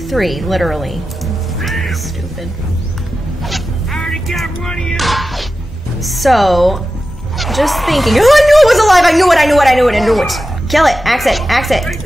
three, literally? Stupid. So, just thinking. Oh, I knew it was alive! I knew it! I knew it! I knew it! I knew it! Kill it! Axe it! Axe it!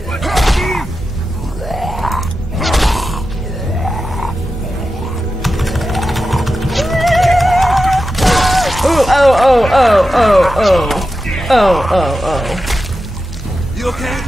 Ooh, oh, oh, oh, oh, oh. Oh, oh, oh. You okay?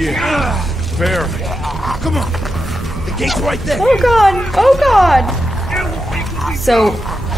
Yeah. Fair. Come on. The gate's right there. Oh god! Oh god! So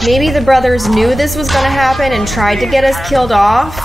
maybe the brothers knew this was gonna happen and tried to get us killed off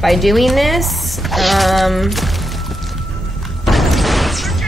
by doing this. Um,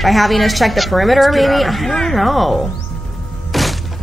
by having us check the perimeter, maybe? I don't know.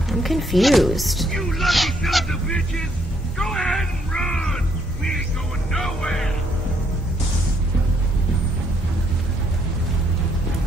I'm confused.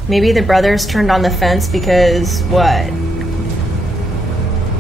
Maybe the brothers turned on the fence because what?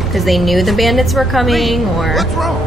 Because they knew the bandits were coming, or What's wrong?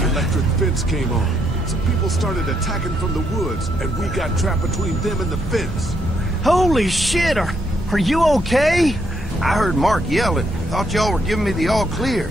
The electric fence came on. Some people started attacking from the woods, and we got trapped between them and the fence. Holy shit, are, are you okay? I heard Mark yelling. Thought y'all were giving me the all clear.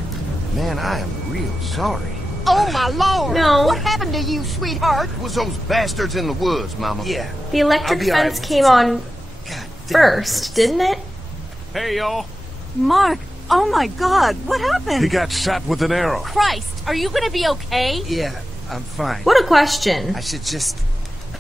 Man, I am real sorry. Oh, my lord! No. What happened to you, sweetheart? It was those bastards in the woods, Mama. Yeah. the electric I'll be all right fence with came this. on first, didn't it? Hey, y'all. Mark, oh my god, what happened? He got shot with an arrow. Christ, are you gonna be okay? Yeah, I'm fine. What a question. I should just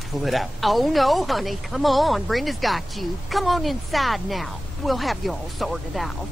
pull it out. Oh, no, honey. Come on. Brenda's got you. Come on inside now. We'll have you all sorted out.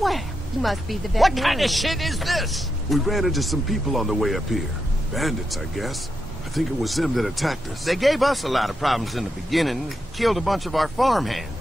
Well, you must be the What kind of shit is this? We ran into some people on the way up here. Bandits, I guess. I think it was them that attacked us. They gave us a lot of problems in the beginning. Killed a bunch of our farmhands.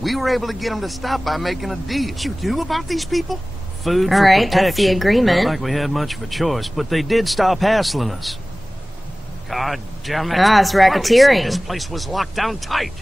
We were able to get them to stop by making a deal. What You knew about these people? Food All for right, protection. that's the agreement. Not like we had much of a choice, but they did stop hassling us. God damn it. Ah, it's racketeering. This place was locked down tight.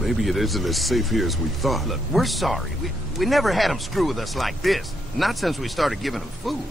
Maybe it isn't as safe here as we thought. Look, we're sorry. We, we never had them screw with us like this. Not since we started giving them food.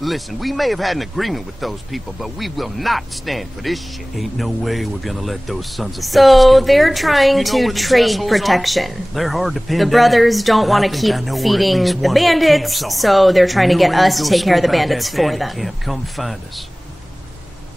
Listen, we may have had an agreement with those people, but we will not stand for this shit. Ain't no way we're gonna let those sons of So they're away with trying this. to trade protection. They're hard to pin The down, brothers don't want to keep I know where at feeding the one of their bandits, camps so they're trying to get us to take care of the bandits for bandit them. Camp. Come find us.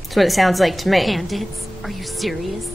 That's what it sounds like to me. Bandits? Are you serious?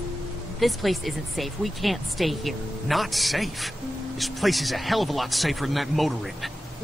This place isn't safe. We can't stay here. Not safe. This place is a hell of a lot safer than that motor inn.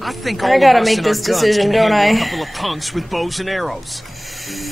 I think I all gotta of us make and our this guns decision, can don't handle I? A couple of punks with bows and arrows.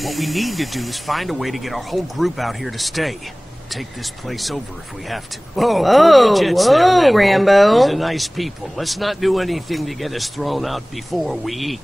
What we need to do is find a way to get our whole group out here to stay. Take this place over if we have to. Whoa, Whoa, pull whoa, there, Rambo. These are nice people. Let's not do anything to get us thrown out before we eat.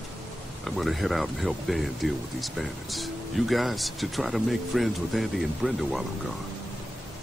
I'm gonna head out and help Dan deal with these bandits. You guys should try to make friends with Andy and Brenda while I'm gone.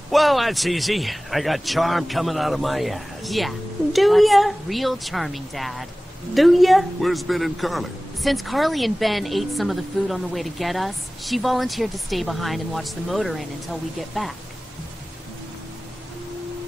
Well, that's easy. I got charm coming out of my ass. Yeah. Do ya? Real charming, Dad. Do ya? Where's Ben and Carley? Since Carley and Ben ate some of the food on the way to get us, she volunteered to stay behind and watch the motor inn until we get back.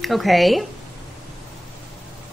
Okay.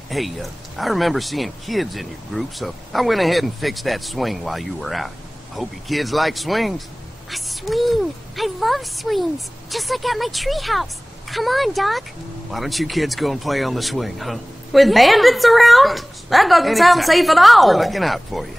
Hey, uh, I remember seeing kids in your group, so I went ahead and fixed that swing while you were out. I hope you kids like swings. A swing. I love swings. Just like at my treehouse. Come on, Duck. Why don't you kids go and play on the swing, huh? With bandits around? That doesn't sound safe at all. We're looking out for you.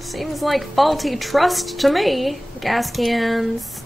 Seems like faulty trust to me. Gas cans.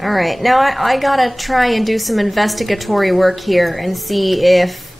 Alright, now I, I gotta try and do some investigatory work here and see if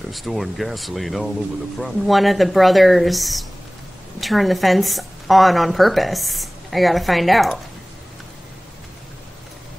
They're storing gasoline all over the property. one of the brothers turned the fence on on purpose. I gotta find out.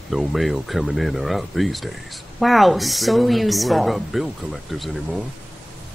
No mail coming in or out these days. Wow, At least they so don't have To worry useful. about bill collectors anymore.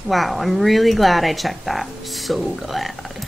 Wow, I'm really glad I checked that. So glad.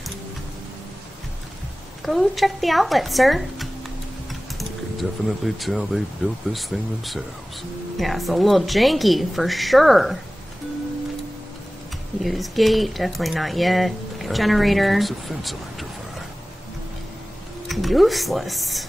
Go check the outlet, sir. You can definitely tell they built this thing themselves. Yeah, it's a little janky for sure. Use gate, definitely not yet. Generator, useless.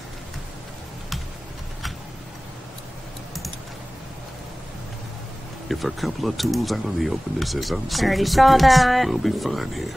If a couple of tools out in the open is as unsafe already as saw it gets, that. we'll be fine here.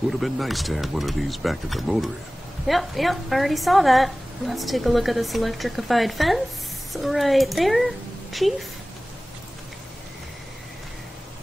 Would have been nice to have one of these back at the motor inn. Yep, yep, I already saw that. Let's take a look at this electrified fence right there, Chief.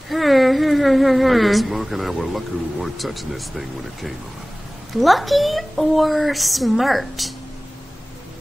Hmm, hmm, hmm, hmm, I hmm. guess Mark and I were lucky we weren't touching this thing when it came on. Lucky or smart?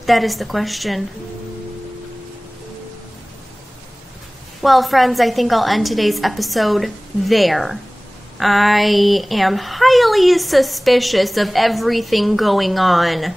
That is the question. Well, friends, I think I'll end today's episode there. I am highly suspicious of everything going on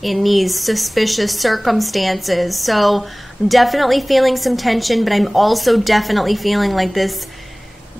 in these suspicious circumstances. So, I'm definitely feeling some tension, but I'm also definitely feeling like this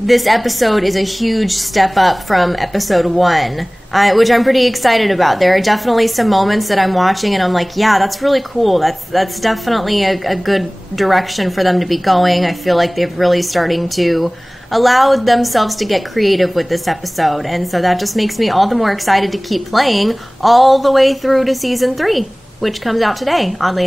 this episode is a huge step up from episode one, which I'm pretty excited about. There are definitely some moments that I'm watching and I'm like, yeah, that's really cool. That's that's definitely a, a good direction for them to be going. I feel like they've really starting to allow themselves to get creative with this episode, and so that just makes me all the more excited to keep playing all the way through to season three, which comes out today, oddly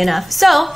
enough. So.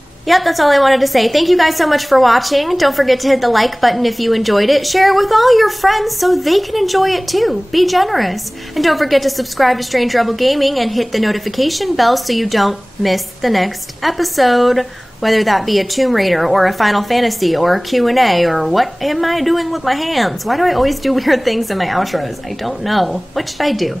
Yep, that's all I wanted to say. Thank you guys so much for watching. Don't forget to hit the like button if you enjoyed it. Share it with all your friends so they can enjoy it too. Be generous. And don't forget to subscribe to Strange Rebel Gaming and hit the notification bell so you don't miss the next episode. Whether that be a Tomb Raider or a Final Fantasy or a Q&A or what am I doing with my hands? Why do I always do weird things in my outros? I don't know. What should I do?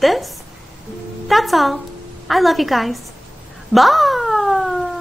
This? That's all. I love you guys. Bye!